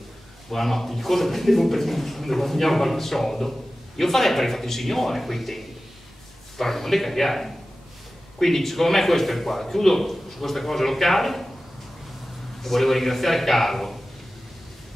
Buonanotte, di cosa prendevo per quando guadagniamo qualche soldo? Io farei per i fatti signore a quei tempi, però non le cambiare. Quindi secondo me questo è il quadro. Chiudo su queste cose locali e volevo ringraziare Carlo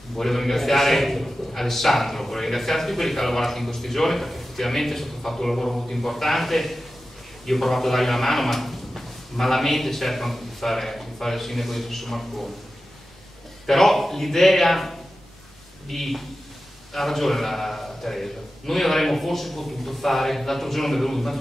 Volevo ringraziare Alessandro, volevo ringraziare tutti quelli che hanno lavorato in questi giorni perché effettivamente è stato fatto un lavoro molto importante. Io ho provato a dargli una mano, ma malamente cercano di fare, di fare il sindaco di Sasso Marconi. Però l'idea di... ha ragione la Teresa, noi avremmo forse potuto fare, l'altro giorno è venuto, ma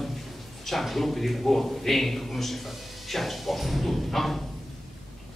facciamo gruppi di lavoro, evento, come si fa? Ci hanno sposto tutti, no?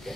Okay.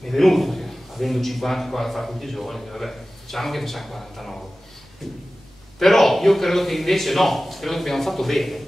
Mi è venuto, avendo 50 qua da fare tutti i giorni, vabbè, diciamo che facciamo 49. Però io credo che invece no, credo che abbiamo fatto bene.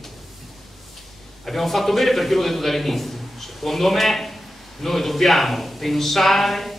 Abbiamo fatto bene perché l'ho detto dall'inizio. Secondo me noi dobbiamo pensare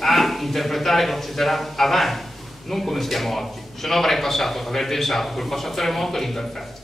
a interpretare cosa succederà avanti, non come stiamo oggi. Se no avrei passato, avrei pensato il passato remoto l'imperfetto.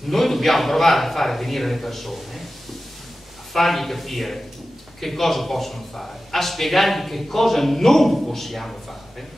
Noi dobbiamo provare a fare venire le persone, a fargli capire che cosa possono fare, a spiegargli che cosa non possiamo fare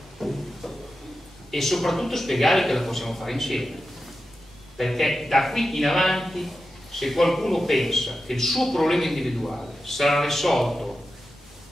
e soprattutto spiegargli che la possiamo fare insieme. Perché da qui in avanti, se qualcuno pensa che il suo problema individuale sarà risolto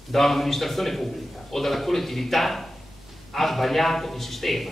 da un'amministrazione pubblica o dalla collettività, ha sbagliato il sistema,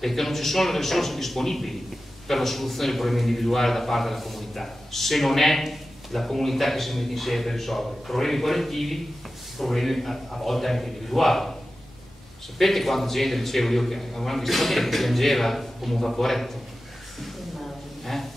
perché non ci sono le risorse disponibili per la soluzione del problema individuale da parte della comunità, se non è la comunità che si mette insieme per risolvere problemi collettivi, problemi a, a volte anche individuali. Sapete quanta gente, dicevo io, che avevo una storia che piangeva come un vaporetto? Eh?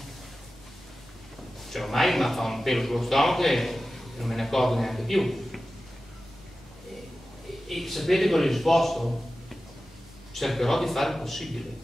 Cioè ormai mi fa un pelo sullo stomaco e non me ne accorgo neanche più. E, sapete cosa ho risposto? Cercherò di fare il possibile.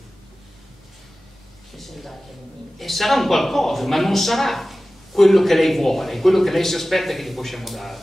E sarà un qualcosa, ma non sarà quello che lei vuole, quello che lei si aspetta che gli possiamo dare.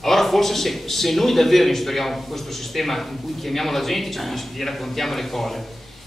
Allora forse se, se noi davvero instauriamo questo sistema in cui chiamiamo la gente, cioè gli raccontiamo le cose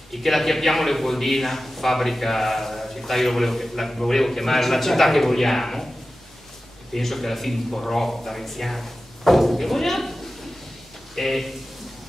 e che la chiamiamo Leopoldina, fabbrica, città, io lo volevo, la, lo volevo chiamare la città che vogliamo, penso che alla fine imporrò da Renziano che vogliamo, e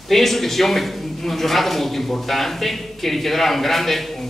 penso che sia un, una giornata molto importante che richiederà un grande, un,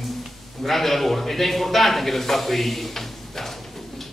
un grande lavoro ed è importante che lo fatto i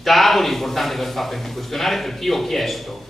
tavoli, è importante aver fatto anche il questionario perché io ho chiesto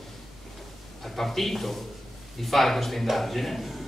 al partito di fare questa indagine.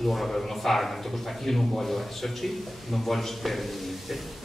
Loro avevano fare, ma detto io non voglio esserci, non voglio sapere di niente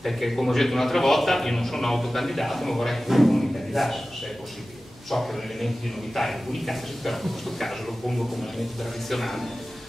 perché come ho detto un'altra volta io non sono autocandidato ma vorrei che qualcuno mi candidasse se è possibile so che è un elemento di novità in alcuni casi però in questo caso lo pongo come elemento tradizionale.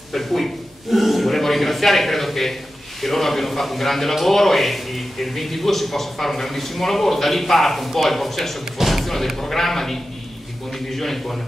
Per cui volevo ringraziare e credo che che loro abbiano fatto un grande lavoro e che il 22 si possa fare un grandissimo lavoro, da lì parte un po' il processo di formazione del programma di, di, di condivisione con,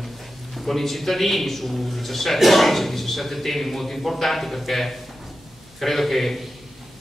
con, i cittadini su 17, 17 temi molto importanti perché credo che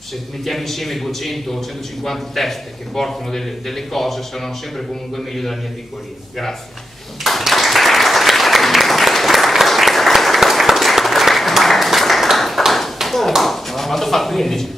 se mettiamo insieme 200 o 150 teste che portano delle, delle cose saranno sempre comunque meglio della mia piccolina. Grazie. Quanto fa 15?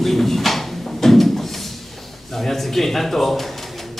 15. No, innanzitutto intanto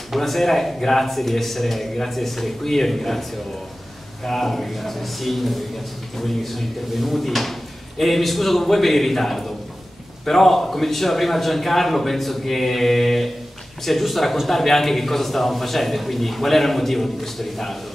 buonasera, grazie di essere, grazie di essere qui, ringrazio Carlo, ringrazio il sindaco, ringrazio tutti quelli che sono intervenuti e mi scuso con voi per il ritardo, però come diceva prima Giancarlo penso che sia giusto raccontarvi anche che cosa stavamo facendo e quindi qual era il motivo di questo ritardo.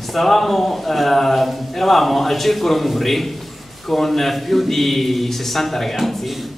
Stavamo, eh, eravamo al Circolo Murri con più di 60 ragazzi,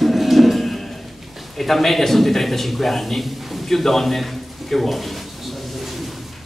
eh, età media sotto i 35 anni, più donne che uomini.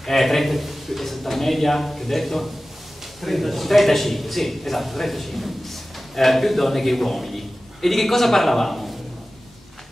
Eh, 30, età media, che ho detto? 35. 35, sì, esatto, 35. Eh, più donne che uomini. E di che cosa parlavamo?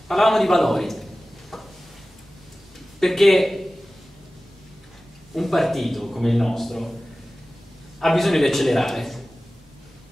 Parlavamo di valori. Perché un partito come il nostro ha bisogno di accelerare,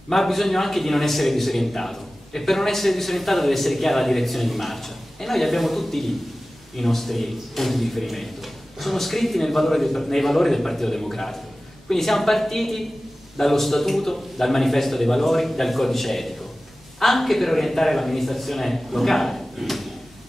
ma ha bisogno anche di non essere disorientato. E per non essere disorientato deve essere chiara la direzione di marcia. E noi abbiamo tutti lì i nostri punti di riferimento. Sono scritti valore del- nei valori del Partito Democratico. Quindi siamo partiti dallo statuto, dal manifesto dei valori, dal codice etico, anche per orientare l'amministrazione locale.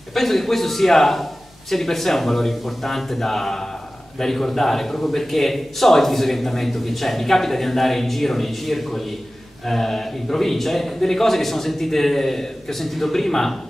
E penso che questo sia, sia di per sé un valore importante da, da ricordare, proprio perché so il disorientamento che c'è, mi capita di andare in giro nei circoli, eh, in provincia, e delle cose che, sentite, che ho sentito prima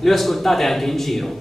le ho ascoltate anche in giro,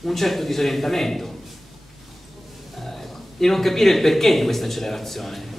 un certo disorientamento, eh, di non capire il perché di questa accelerazione.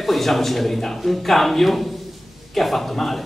E poi diciamoci la verità, un cambio che ha fatto male,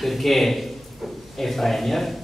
perché è premier,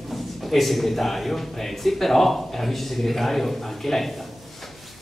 è segretario Renzi, però era vice segretario anche Letta.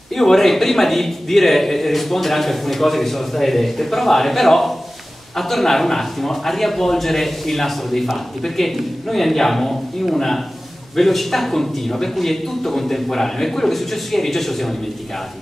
Io vorrei, prima di dire rispondere anche a alcune cose che sono state dette, provare però a tornare un attimo a riavvolgere il nastro dei fatti, perché noi andiamo in una velocità continua, per cui è tutto contemporaneo, e quello che è successo ieri già ce lo siamo dimenticati.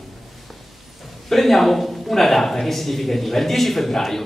Prendiamo una data che è significativa, il 10 febbraio.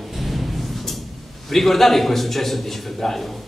Vi ricordate cosa è successo il 10 febbraio?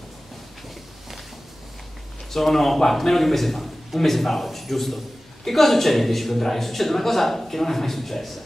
Sono, guarda, meno di un mese fa, un mese fa oggi, giusto? Che cosa succede il 10 febbraio? Succede una cosa che non è mai successa.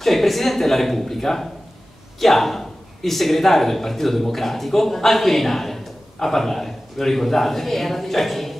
Cioè il Presidente della Repubblica chiama il segretario del Partito Democratico al Quirinale a parlare. Ve lo ricordate? Cioè,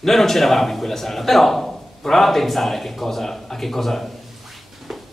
noi non c'eravamo in quella sala, però provate a pensare a che cosa, a che cosa,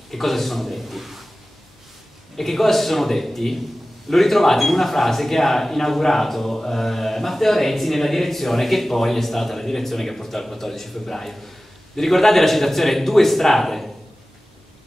che cosa si sono detti. E che cosa si sono detti? Lo ritrovate in una frase che ha inaugurato eh, Matteo Renzi nella direzione che poi è stata la direzione che ha portato al 14 febbraio. Vi ricordate la citazione? Due strade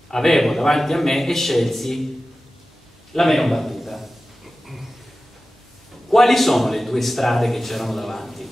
avevo davanti a me e scelsi la meno battuta. Quali sono le due strade che c'erano davanti?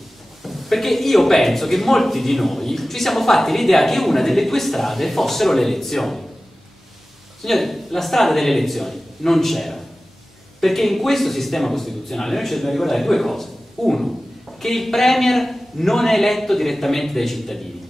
Perché io penso che molti di noi ci siamo fatti l'idea che una delle due strade fossero le elezioni. Signori, la strada delle elezioni non c'era. Perché in questo sistema costituzionale noi ci dobbiamo ricordare due cose. Uno, che il Premier non è eletto direttamente dai cittadini.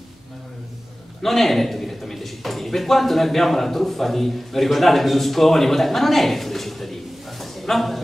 Non è eletto direttamente dai cittadini. Per quanto noi abbiamo la truffa di, lo ricordate, Berlusconi, ma non è eletto dai cittadini. No?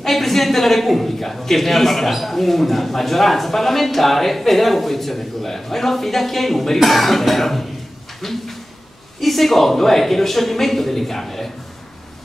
È il Presidente della Repubblica che vista una maggioranza parlamentare vede la composizione del governo e lo affida a chi ha i numeri per poter. Il secondo è che lo scioglimento delle Camere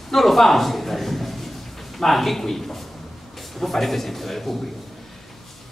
non lo fa un segretario di partito, ma anche qui lo può fare il Presidente della Repubblica.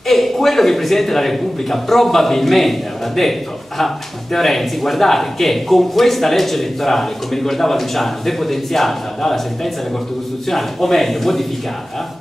E quello che il Presidente della Repubblica probabilmente avrà detto a Matteo Renzi, guardate che con questa legge elettorale, come ricordava Luciano, depotenziata dalla sentenza della Corte Costituzionale, o meglio modificata,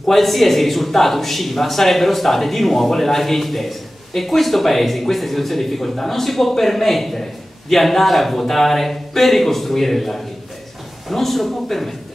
qualsiasi risultato usciva sarebbero state di nuovo le larghe intese. E questo Paese, in questa situazione di difficoltà, non si può permettere di andare a votare per ricostruire le larghe intese. Non se lo può permettere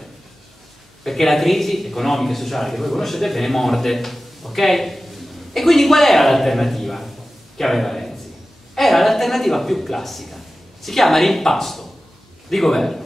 perché la crisi economica e sociale che voi conoscete bene morde, ok? E quindi qual era l'alternativa che aveva Renzi? Era l'alternativa più classica, si chiama rimpasto di governo.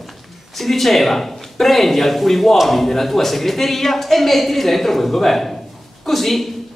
Si diceva prendi alcuni uomini della tua segreteria e mettili dentro quel governo, così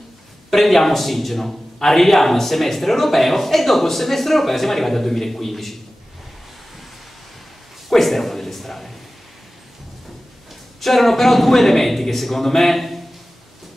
prendiamo ossigeno, arriviamo al semestre europeo e dopo il semestre europeo siamo arrivati al 2015. Questa era una delle strade. C'erano però due elementi che secondo me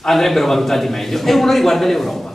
andrebbero valutati meglio e uno riguarda l'Europa.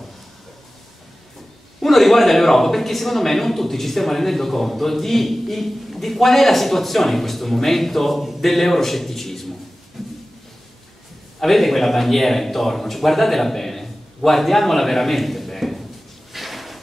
Uno riguarda l'Europa perché secondo me non tutti ci stiamo rendendo conto di, di- di qual è la situazione in questo momento dell'euroscetticismo. Avete quella bandiera intorno, cioè guardatela bene, guardiamola veramente bene.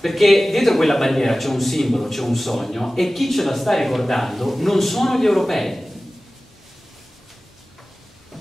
Perché dietro quella bandiera c'è un simbolo, c'è un sogno e chi ce la sta ricordando non sono gli europei,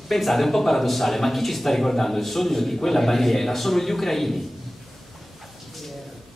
Pensate, è un po' paradossale, ma chi ci sta ricordando il sogno di quella bandiera sono gli ucraini.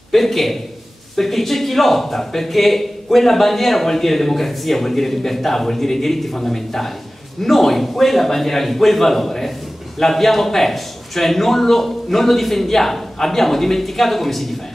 Perché? Perché c'è chi lotta, perché quella bandiera vuol dire democrazia, vuol dire libertà, vuol dire diritti fondamentali. Noi quella bandiera lì, quel valore, l'abbiamo perso, cioè non lo, non lo difendiamo, abbiamo dimenticato come si difende.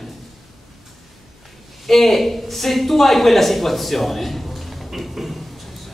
E se tu hai quella situazione,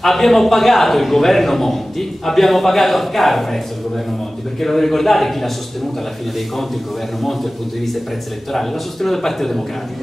abbiamo pagato il governo Monti, abbiamo pagato a caro prezzo il governo Monti, perché lo ricordate chi l'ha sostenuto alla fine dei conti il governo Monti dal punto di vista del prezzo elettorale? L'ha sostenuto il Partito Democratico.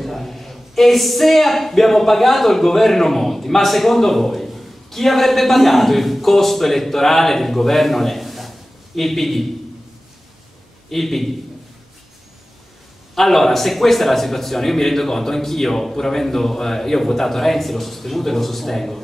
E se abbiamo pagato il governo Monti, ma secondo voi chi avrebbe pagato il costo elettorale del governo Letta? Il PD. Il PD. Allora, se questa è la situazione, io mi rendo conto, anch'io, pur avendo, eh, io ho votato Renzi, l'ho sostenuto e lo sostengo,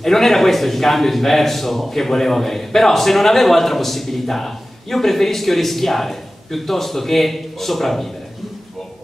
e non era questo il cambio diverso che volevo avere, però se non avevo altra possibilità, io preferisco rischiare piuttosto che sopravvivere,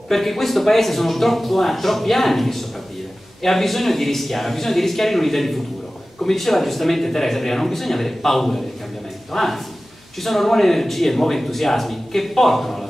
perché questo paese sono troppo, troppi anni che sopravvive e ha bisogno di rischiare, ha bisogno di rischiare un'idea di futuro. Come diceva giustamente Teresa prima, non bisogna avere paura del cambiamento, anzi, ci sono nuove energie, nuovi entusiasmi che portano alla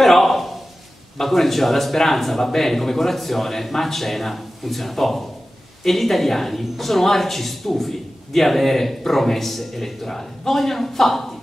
però Bacone diceva la speranza va bene come colazione, ma a cena funziona poco. E gli italiani sono arci stufi di avere promesse elettorali, vogliono fatti.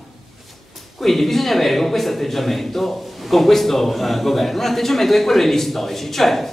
Quindi bisogna avere con questo atteggiamento, con questo uh, governo, un atteggiamento che è quello degli stoici, cioè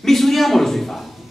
misuriamolo sui fatti,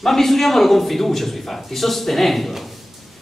ma misuriamolo con fiducia sui fatti, sostenendolo.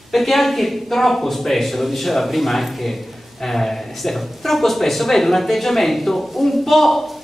Perché anche troppo spesso, lo diceva prima anche eh, Stefano, troppo spesso vedo un atteggiamento un po'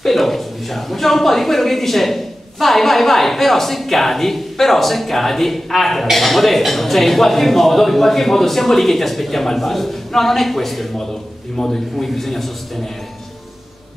peloso, diciamo, cioè un po' di quello che dice vai, vai, vai, però se cadi, però se cadi, ah, te l'avevamo detto, cioè in qualche modo, in qualche modo siamo lì che ti aspettiamo al vaso. No, non è questo il modo, il modo in cui bisogna sostenere.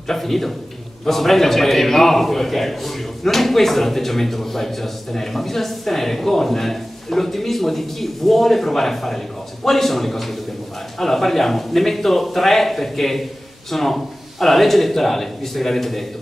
Già finito? Posso prendere un paio di no. Non è questo l'atteggiamento con il quale bisogna sostenere, ma bisogna sostenere con l'ottimismo di chi vuole provare a fare le cose. Quali sono le cose che dobbiamo fare? Allora, parliamo, ne metto tre perché sono... Allora, legge elettorale, visto che l'avete detto,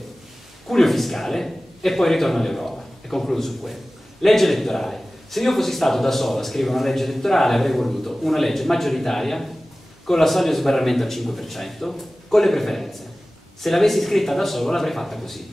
cuneo fiscale e poi ritorno all'Europa. E concludo su quello. Legge elettorale. Se io fossi stato da solo a scrivere una legge elettorale avrei voluto una legge maggioritaria con la soglia di sbarramento al 5%, con le preferenze. Se l'avessi scritta da solo l'avrei fatta così.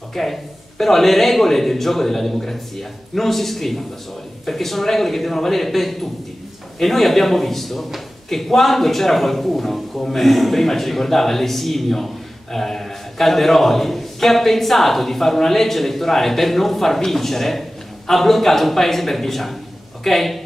Ok? Però le regole del gioco della democrazia non si scrivono da soli, perché sono regole che devono valere per tutti. E noi abbiamo visto che quando c'era qualcuno, come prima ci ricordava l'esimio eh, Calderoli, che ha pensato di fare una legge elettorale per non far vincere, ha bloccato un paese per dieci anni. Ok?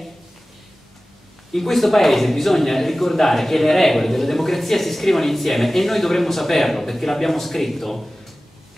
In questo paese bisogna ricordare che le regole della democrazia si scrivono insieme e noi dovremmo saperlo perché l'abbiamo scritto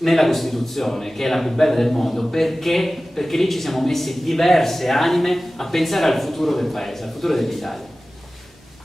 nella Costituzione, che è la più bella del mondo, perché? Perché lì ci siamo messi diverse anime a pensare al futuro del paese, al futuro dell'Italia.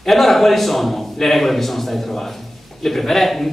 E allora quali sono le regole che sono state trovate?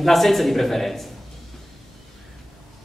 L'assenza di preferenze.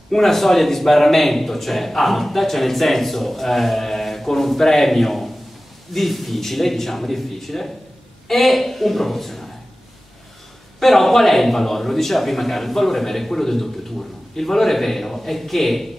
Una soglia di sbarramento, cioè alta, cioè nel senso eh, con un premio difficile, diciamo difficile, e un proporzionale. Però qual è il valore? Lo diceva prima Carlo, il valore vero è quello del doppio turno il valore vero è che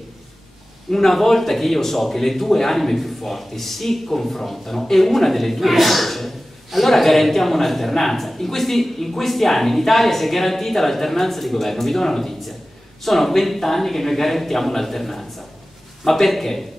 una volta che io so che le due anime più forti si confrontano e una delle due vince, allora garantiamo un'alternanza. In questi, in questi anni in Italia si è garantita l'alternanza di governo, vi do una notizia. Sono vent'anni che noi garantiamo l'alternanza. Ma perché?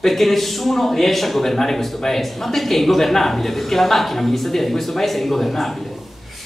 Perché nessuno riesce a governare questo paese. Ma perché è ingovernabile? Perché la macchina amministrativa di questo paese è ingovernabile.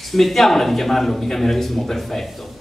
Smettiamola di chiamarlo bicameralismo perfetto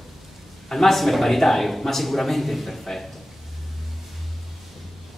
al massimo è paritario, ma sicuramente è imperfetto.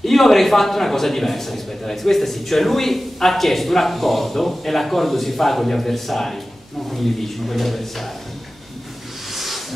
Io avrei fatto una cosa diversa rispetto a Renzi, questa sì, cioè lui ha chiesto un accordo e l'accordo si fa con gli avversari, non con gli nemici, ma con gli avversari,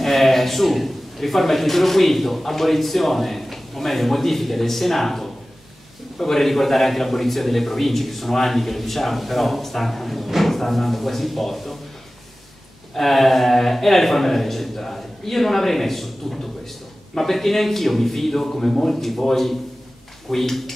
eh, su riforma del titolo quinto, abolizione, o meglio modifiche del Senato, poi vorrei ricordare anche l'abolizione delle province, che sono anni che lo diciamo, però sta andando, sta andando quasi in porto, eh, e la riforma della legge elettorale. Io non avrei messo tutto questo, ma perché neanch'io mi fido, come molti voi qui,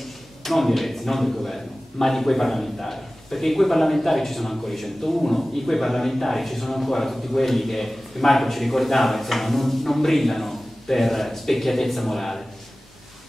non di Renzi, non del governo, ma di quei parlamentari. Perché in quei parlamentari ci sono ancora i 101, in quei parlamentari ci sono ancora tutti quelli che, che Marco ci ricordava, insomma, non, non brillano per specchiatezza morale.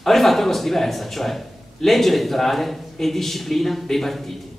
Avrei fatto una cosa diversa, cioè legge elettorale e disciplina dei partiti.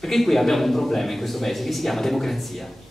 Perché qui abbiamo un problema in questo paese che si chiama democrazia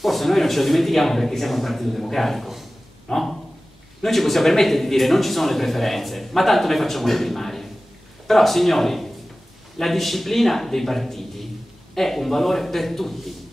Forse noi non ce lo dimentichiamo perché siamo un partito democratico, no? Noi ci possiamo permettere di dire non ci sono le preferenze, ma tanto noi facciamo le primarie. Però, signori, la disciplina dei partiti è un valore per tutti.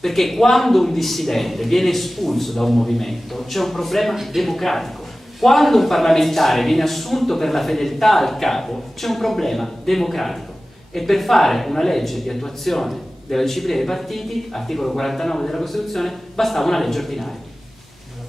Perché quando un dissidente viene espulso da un movimento c'è un problema democratico. Quando un parlamentare viene assunto per la fedeltà al capo c'è un problema democratico. E per fare una legge di attuazione della disciplina dei partiti, articolo 49 della Costituzione, bastava una legge ordinaria.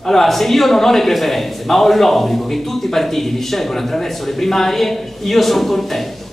Allora, se io non ho le preferenze, ma ho l'obbligo che tutti i partiti li scelgono attraverso le primarie, io sono contento.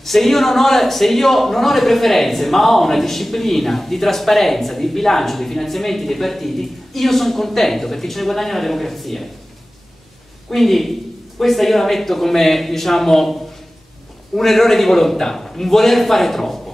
Se io, non ho, se io non ho le preferenze, ma ho una disciplina di trasparenza, di bilancio, dei finanziamenti dei partiti, io sono contento perché ce ne guadagna la democrazia. Quindi questa io la metto come, diciamo, un errore di volontà, un voler fare troppo.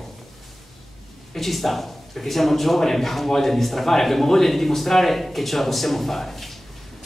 E ci sta, perché siamo giovani, abbiamo voglia di strafare, abbiamo voglia di dimostrare che ce la possiamo fare.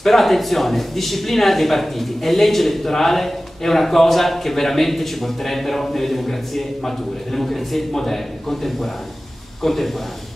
Però attenzione, disciplina dei partiti e legge elettorale è una cosa che veramente ci porterebbero nelle democrazie mature, nelle democrazie moderne, contemporanee. contemporanee.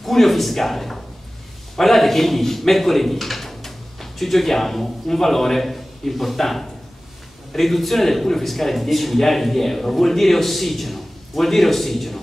Cuneo fiscale. Guardate che lì, mercoledì, ci giochiamo un valore importante. Riduzione del cuneo fiscale di 10 miliardi di euro vuol dire ossigeno, vuol dire ossigeno.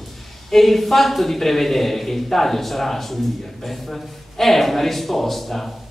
E il fatto di prevedere che il taglio sarà sull'IRPEF è una risposta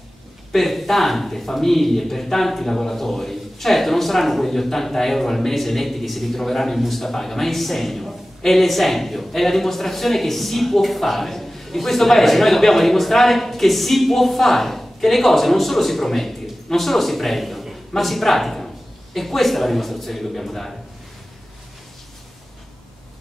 per tante famiglie, per tanti lavoratori. Certo, non saranno quegli 80 euro al mese netti che si ritroveranno in busta paga, ma il segno, è l'esempio, è la dimostrazione che si può fare. In questo paese noi dobbiamo dimostrare che si può fare, che le cose non solo si promettono, non solo si prendono, ma si praticano. E questa è la dimostrazione che dobbiamo dare.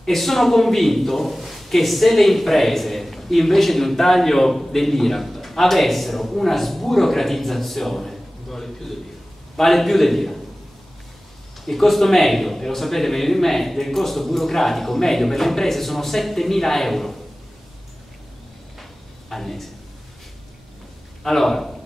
E sono convinto che se le imprese, invece di un taglio dell'IRAP, avessero una sburocratizzazione, Vale più del vino. vale più dell'IRAP. Il costo medio, e lo sapete meglio di me, del costo burocratico medio per le imprese sono 7.000 euro al mese. Allora,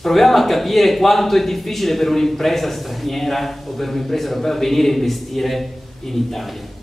proviamo a capire quanto è difficile per un'impresa straniera o per un'impresa europea venire a investire in Italia.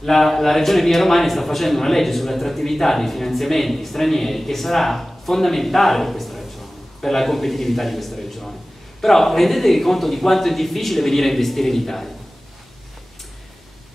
La, la Regione Emilia Romagna sta facendo una legge sull'attrattività dei finanziamenti stranieri che sarà fondamentale per questa regione, per la competitività di questa regione. Però rendetevi conto di quanto è difficile venire a investire in Italia.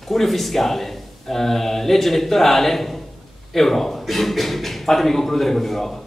Cuneo fiscale, eh, legge elettorale, Europa. Fatemi concludere con l'Europa.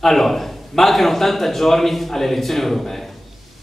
Allora, mancano 80 giorni alle elezioni europee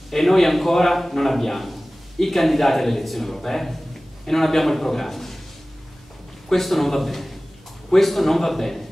e noi ancora non abbiamo i candidati alle elezioni europee e non abbiamo il programma. Questo non va bene. Questo non va bene.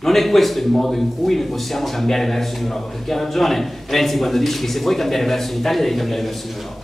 Non è questo il modo in cui noi possiamo cambiare verso in Europa, perché ha ragione Renzi quando dice che se vuoi cambiare verso in Italia devi cambiare verso in Europa.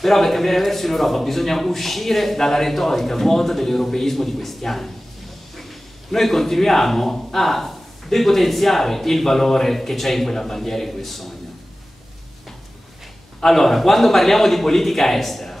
Però per cambiare verso in Europa bisogna uscire dalla retorica vuota dell'europeismo di questi anni. Noi continuiamo a depotenziare il valore che c'è in quella bandiera, in quel sogno. Allora, quando parliamo di politica estera,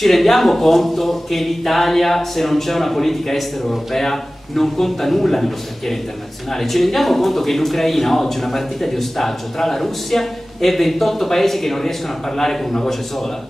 ci rendiamo conto che l'Italia, se non c'è una politica estera europea, non conta nulla nello scacchiere internazionale. Ci rendiamo conto che l'Ucraina oggi è una partita di ostaggio tra la Russia e 28 paesi che non riescono a parlare con una voce sola?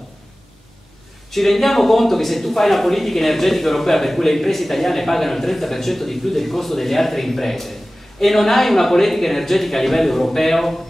Ci rendiamo conto che se tu fai una politica energetica europea per cui le imprese italiane pagano il 30% di più del costo delle altre imprese e non hai una politica energetica a livello europeo,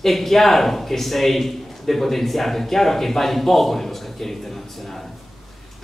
è chiaro che sei depotenziato, è chiaro che vali poco nello scacchiere internazionale.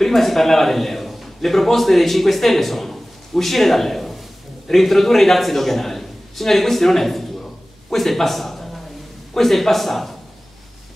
Prima si parlava dell'euro. Le proposte dei 5 Stelle sono uscire dall'euro, reintrodurre i dazi doganali. Signori, questo non è il futuro, questo è il passato. Questo è il passato.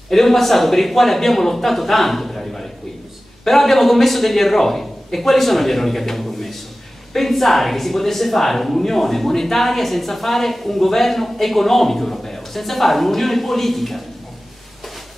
Ed è un passato per il quale abbiamo lottato tanto per arrivare qui. Però abbiamo commesso degli errori. E quali sono gli errori che abbiamo commesso? Pensare che si potesse fare un'unione monetaria senza fare un governo economico europeo, senza fare un'unione politica.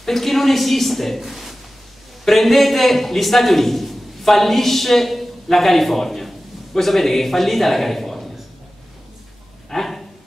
Perché non esiste. Prendete gli Stati Uniti, fallisce la California. Voi sapete che è fallita la California. Eh?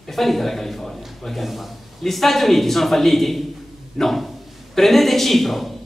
È fallita la California qualche anno fa. Gli Stati Uniti sono falliti? No. Prendete Cipro,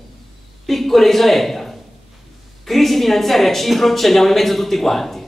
piccola isoletta, crisi finanziaria a Cipro, ci andiamo in mezzo tutti quanti.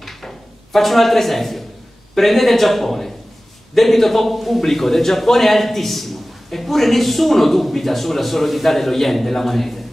Faccio un altro esempio. Prendete il Giappone, debito pubblico del Giappone è altissimo, eppure nessuno dubita sulla solidità dello yen, della moneta.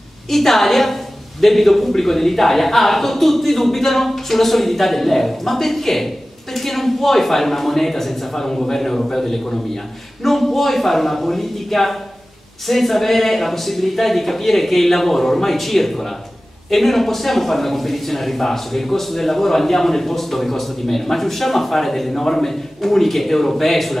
Italia, debito pubblico dell'Italia alto, tutti dubitano sulla solidità dell'euro. Ma perché? Perché non puoi fare una moneta senza fare un governo europeo dell'economia, non puoi fare una politica senza avere la possibilità di capire che il lavoro ormai circola e noi non possiamo fare una competizione a ribasso, che il costo del lavoro andiamo nel posto dove costa di meno, ma riusciamo a fare delle norme uniche europee sulla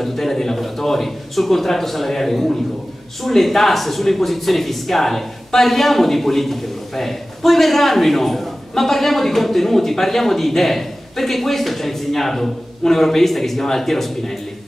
tutela dei lavoratori, sul contratto salariale unico, sulle tasse, sull'imposizione fiscale, parliamo di politiche europee, poi verranno i no, ma parliamo di contenuti, parliamo di idee, perché questo ci ha insegnato un europeista che si chiama Altiero Spinelli.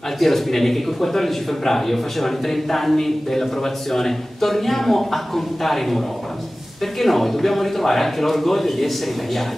Altiero Spinelli che il 14 febbraio facevano i 30 anni dell'approvazione. Torniamo a contare in Europa, perché noi dobbiamo ritrovare anche l'orgoglio di essere italiani.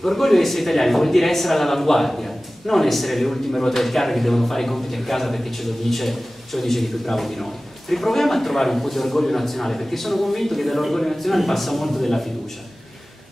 L'orgoglio di essere italiani vuol dire essere all'avanguardia, non essere le ultime ruote del carro che devono fare i compiti a casa perché ce lo dice, ce lo dice chi più bravo di noi. Riproviamo a trovare un po' di orgoglio nazionale, perché sono convinto che dall'orgoglio nazionale passa molto della fiducia.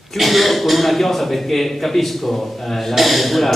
Chiudo con una chiosa perché capisco eh, la lettura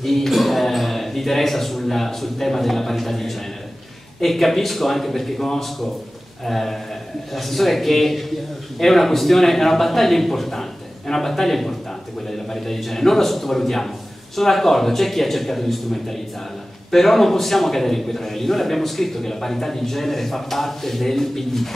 di, eh, di Teresa sulla, sul tema della parità di genere. E capisco anche perché conosco eh, l'assessore che è una questione, è una battaglia importante, è una battaglia importante quella della parità di genere, non la sottovalutiamo, sono d'accordo, c'è chi ha cercato di strumentalizzarla, però non possiamo cadere in quei tranelli, noi abbiamo scritto che la parità di genere fa parte del PD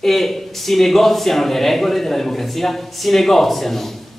e si negoziano le regole della democrazia, si negoziano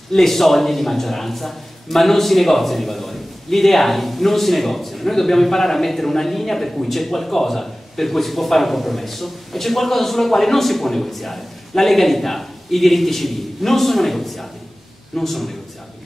le soglie di maggioranza, ma non si negoziano i valori. Gli ideali non si negoziano. Noi dobbiamo imparare a mettere una linea per cui c'è qualcosa per cui si può fare un compromesso e c'è qualcosa sulla quale non si può negoziare. La legalità, i diritti civili non sono negoziabili. Non sono negoziabili.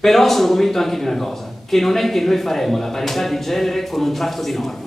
Però sono convinto anche di una cosa, che non è che noi faremo la parità di genere con un tratto di norma.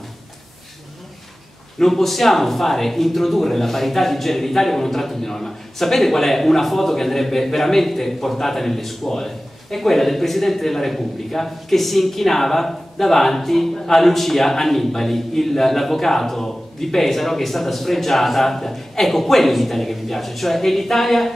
Non possiamo fare introdurre la parità di genere in Italia con un tratto di norma. Sapete qual è una foto che andrebbe veramente portata nelle scuole? È quella del Presidente della Repubblica che si inchinava davanti a Lucia Annibali, l'avvocato di Pesaro che è stata sfregiata. Ecco, quello è l'Italia che mi piace, cioè è l'Italia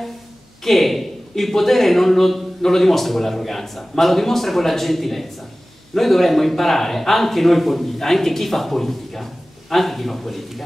che il potere non lo, non lo dimostra con l'arroganza, ma lo dimostra con la gentilezza. Noi dovremmo imparare, anche, noi, anche chi fa politica, anche chi fa politica,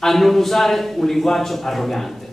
a non usare un linguaggio arrogante,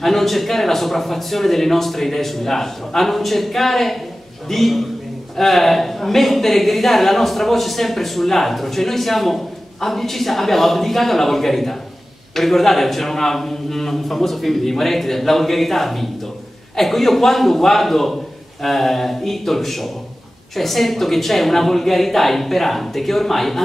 a non cercare la sopraffazione delle nostre idee sull'altro, a non cercare di eh, mettere e gridare la nostra voce sempre sull'altro, cioè noi siamo, abbiamo abdicato alla volgarità. Ricordate, c'era un, un, famoso film di Moretti, La volgarità ha vinto. Ecco, io quando guardo eh, i talk show, cioè sento che c'è una volgarità imperante che ormai ha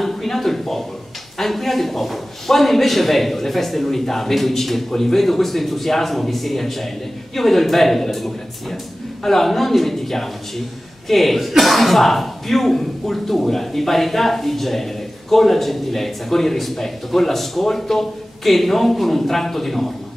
inquinato il popolo ha inquinato il popolo. Quando invece vedo le feste dell'unità, vedo i circoli, vedo questo entusiasmo che si riaccende, io vedo il bello della democrazia. Allora non dimentichiamoci che si fa più cultura di parità di genere con la gentilezza, con il rispetto, con l'ascolto, che non con un tratto di norma.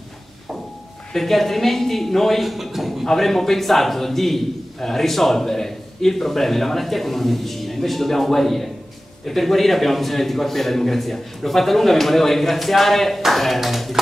Perché altrimenti noi avremmo pensato di eh, risolvere il problema della malattia con una medicina, invece dobbiamo guarire e per guarire abbiamo bisogno di anticorpi della democrazia. L'ho fatta lunga, vi volevo ringraziare. Eh, di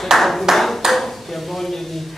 C'è qualcun altro che ha voglia di...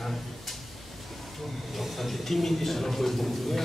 Ah. No, tanti timidi sono poi tutti, vero?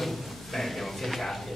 Beh, abbiamo fiaccati.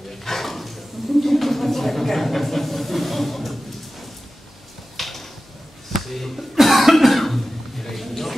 Sì. Direi di no.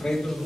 Freddo,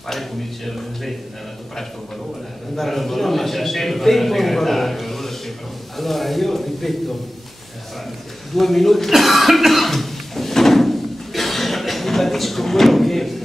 fare come diceva il Presidente, nella pratica un valore, andare al no, ma c'è sempre tempo un un valore. valore sempre un Allora io ripeto, valore. due minuti, ribadisco quello che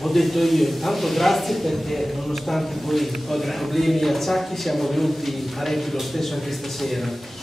ho detto io, intanto grazie perché nonostante poi un po' di problemi e acciacchi siamo venuti parecchi lo stesso anche stasera.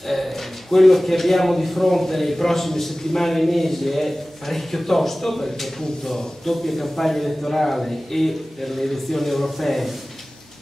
Eh, quello che abbiamo di fronte nei prossimi settimane e mesi è parecchio tosto perché appunto doppia campagna elettorale e per le elezioni europee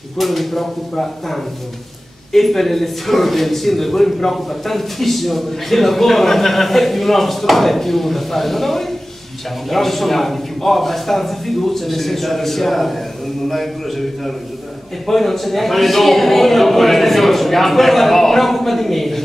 e quello mi preoccupa tanto e per le elezioni del sindaco quello mi preoccupa tantissimo perché il lavoro è più nostro, è più da fare da noi. Diciamo però insomma ho abbastanza fiducia nel senso che siamo non hai ancora servitato il giornale. e poi non c'è neanche Poi dopo, quello mi preoccupa di meno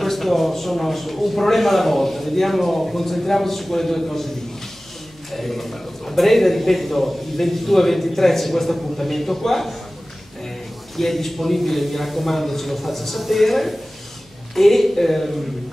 questo sono un problema alla volta vediamo concentriamoci su quelle due cose lì Eh, a breve ripeto il 22 e 23 c'è questo appuntamento qua. Eh, chi è disponibile mi raccomando ce lo faccia sapere. E ehm,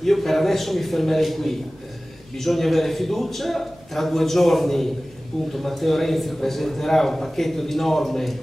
io per adesso mi fermerei qui. Eh, bisogna avere fiducia. Tra due giorni appunto Matteo Renzi presenterà un pacchetto di norme eh,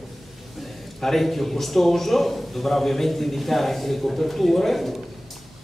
parecchio costoso, dovrà ovviamente indicare anche le coperture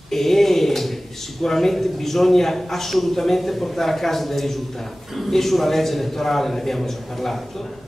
e sicuramente bisogna assolutamente portare a casa dei risultati e sulla legge elettorale ne abbiamo già parlato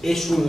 e sul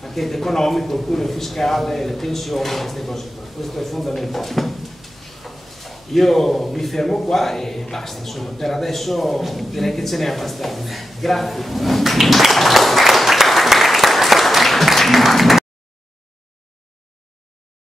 pacchetto economico, il cuneo fiscale, le pensioni, queste cose qua. Questo è fondamentale. Io mi fermo qua e basta, insomma, per adesso direi che ce n'è abbastanza. Grazie.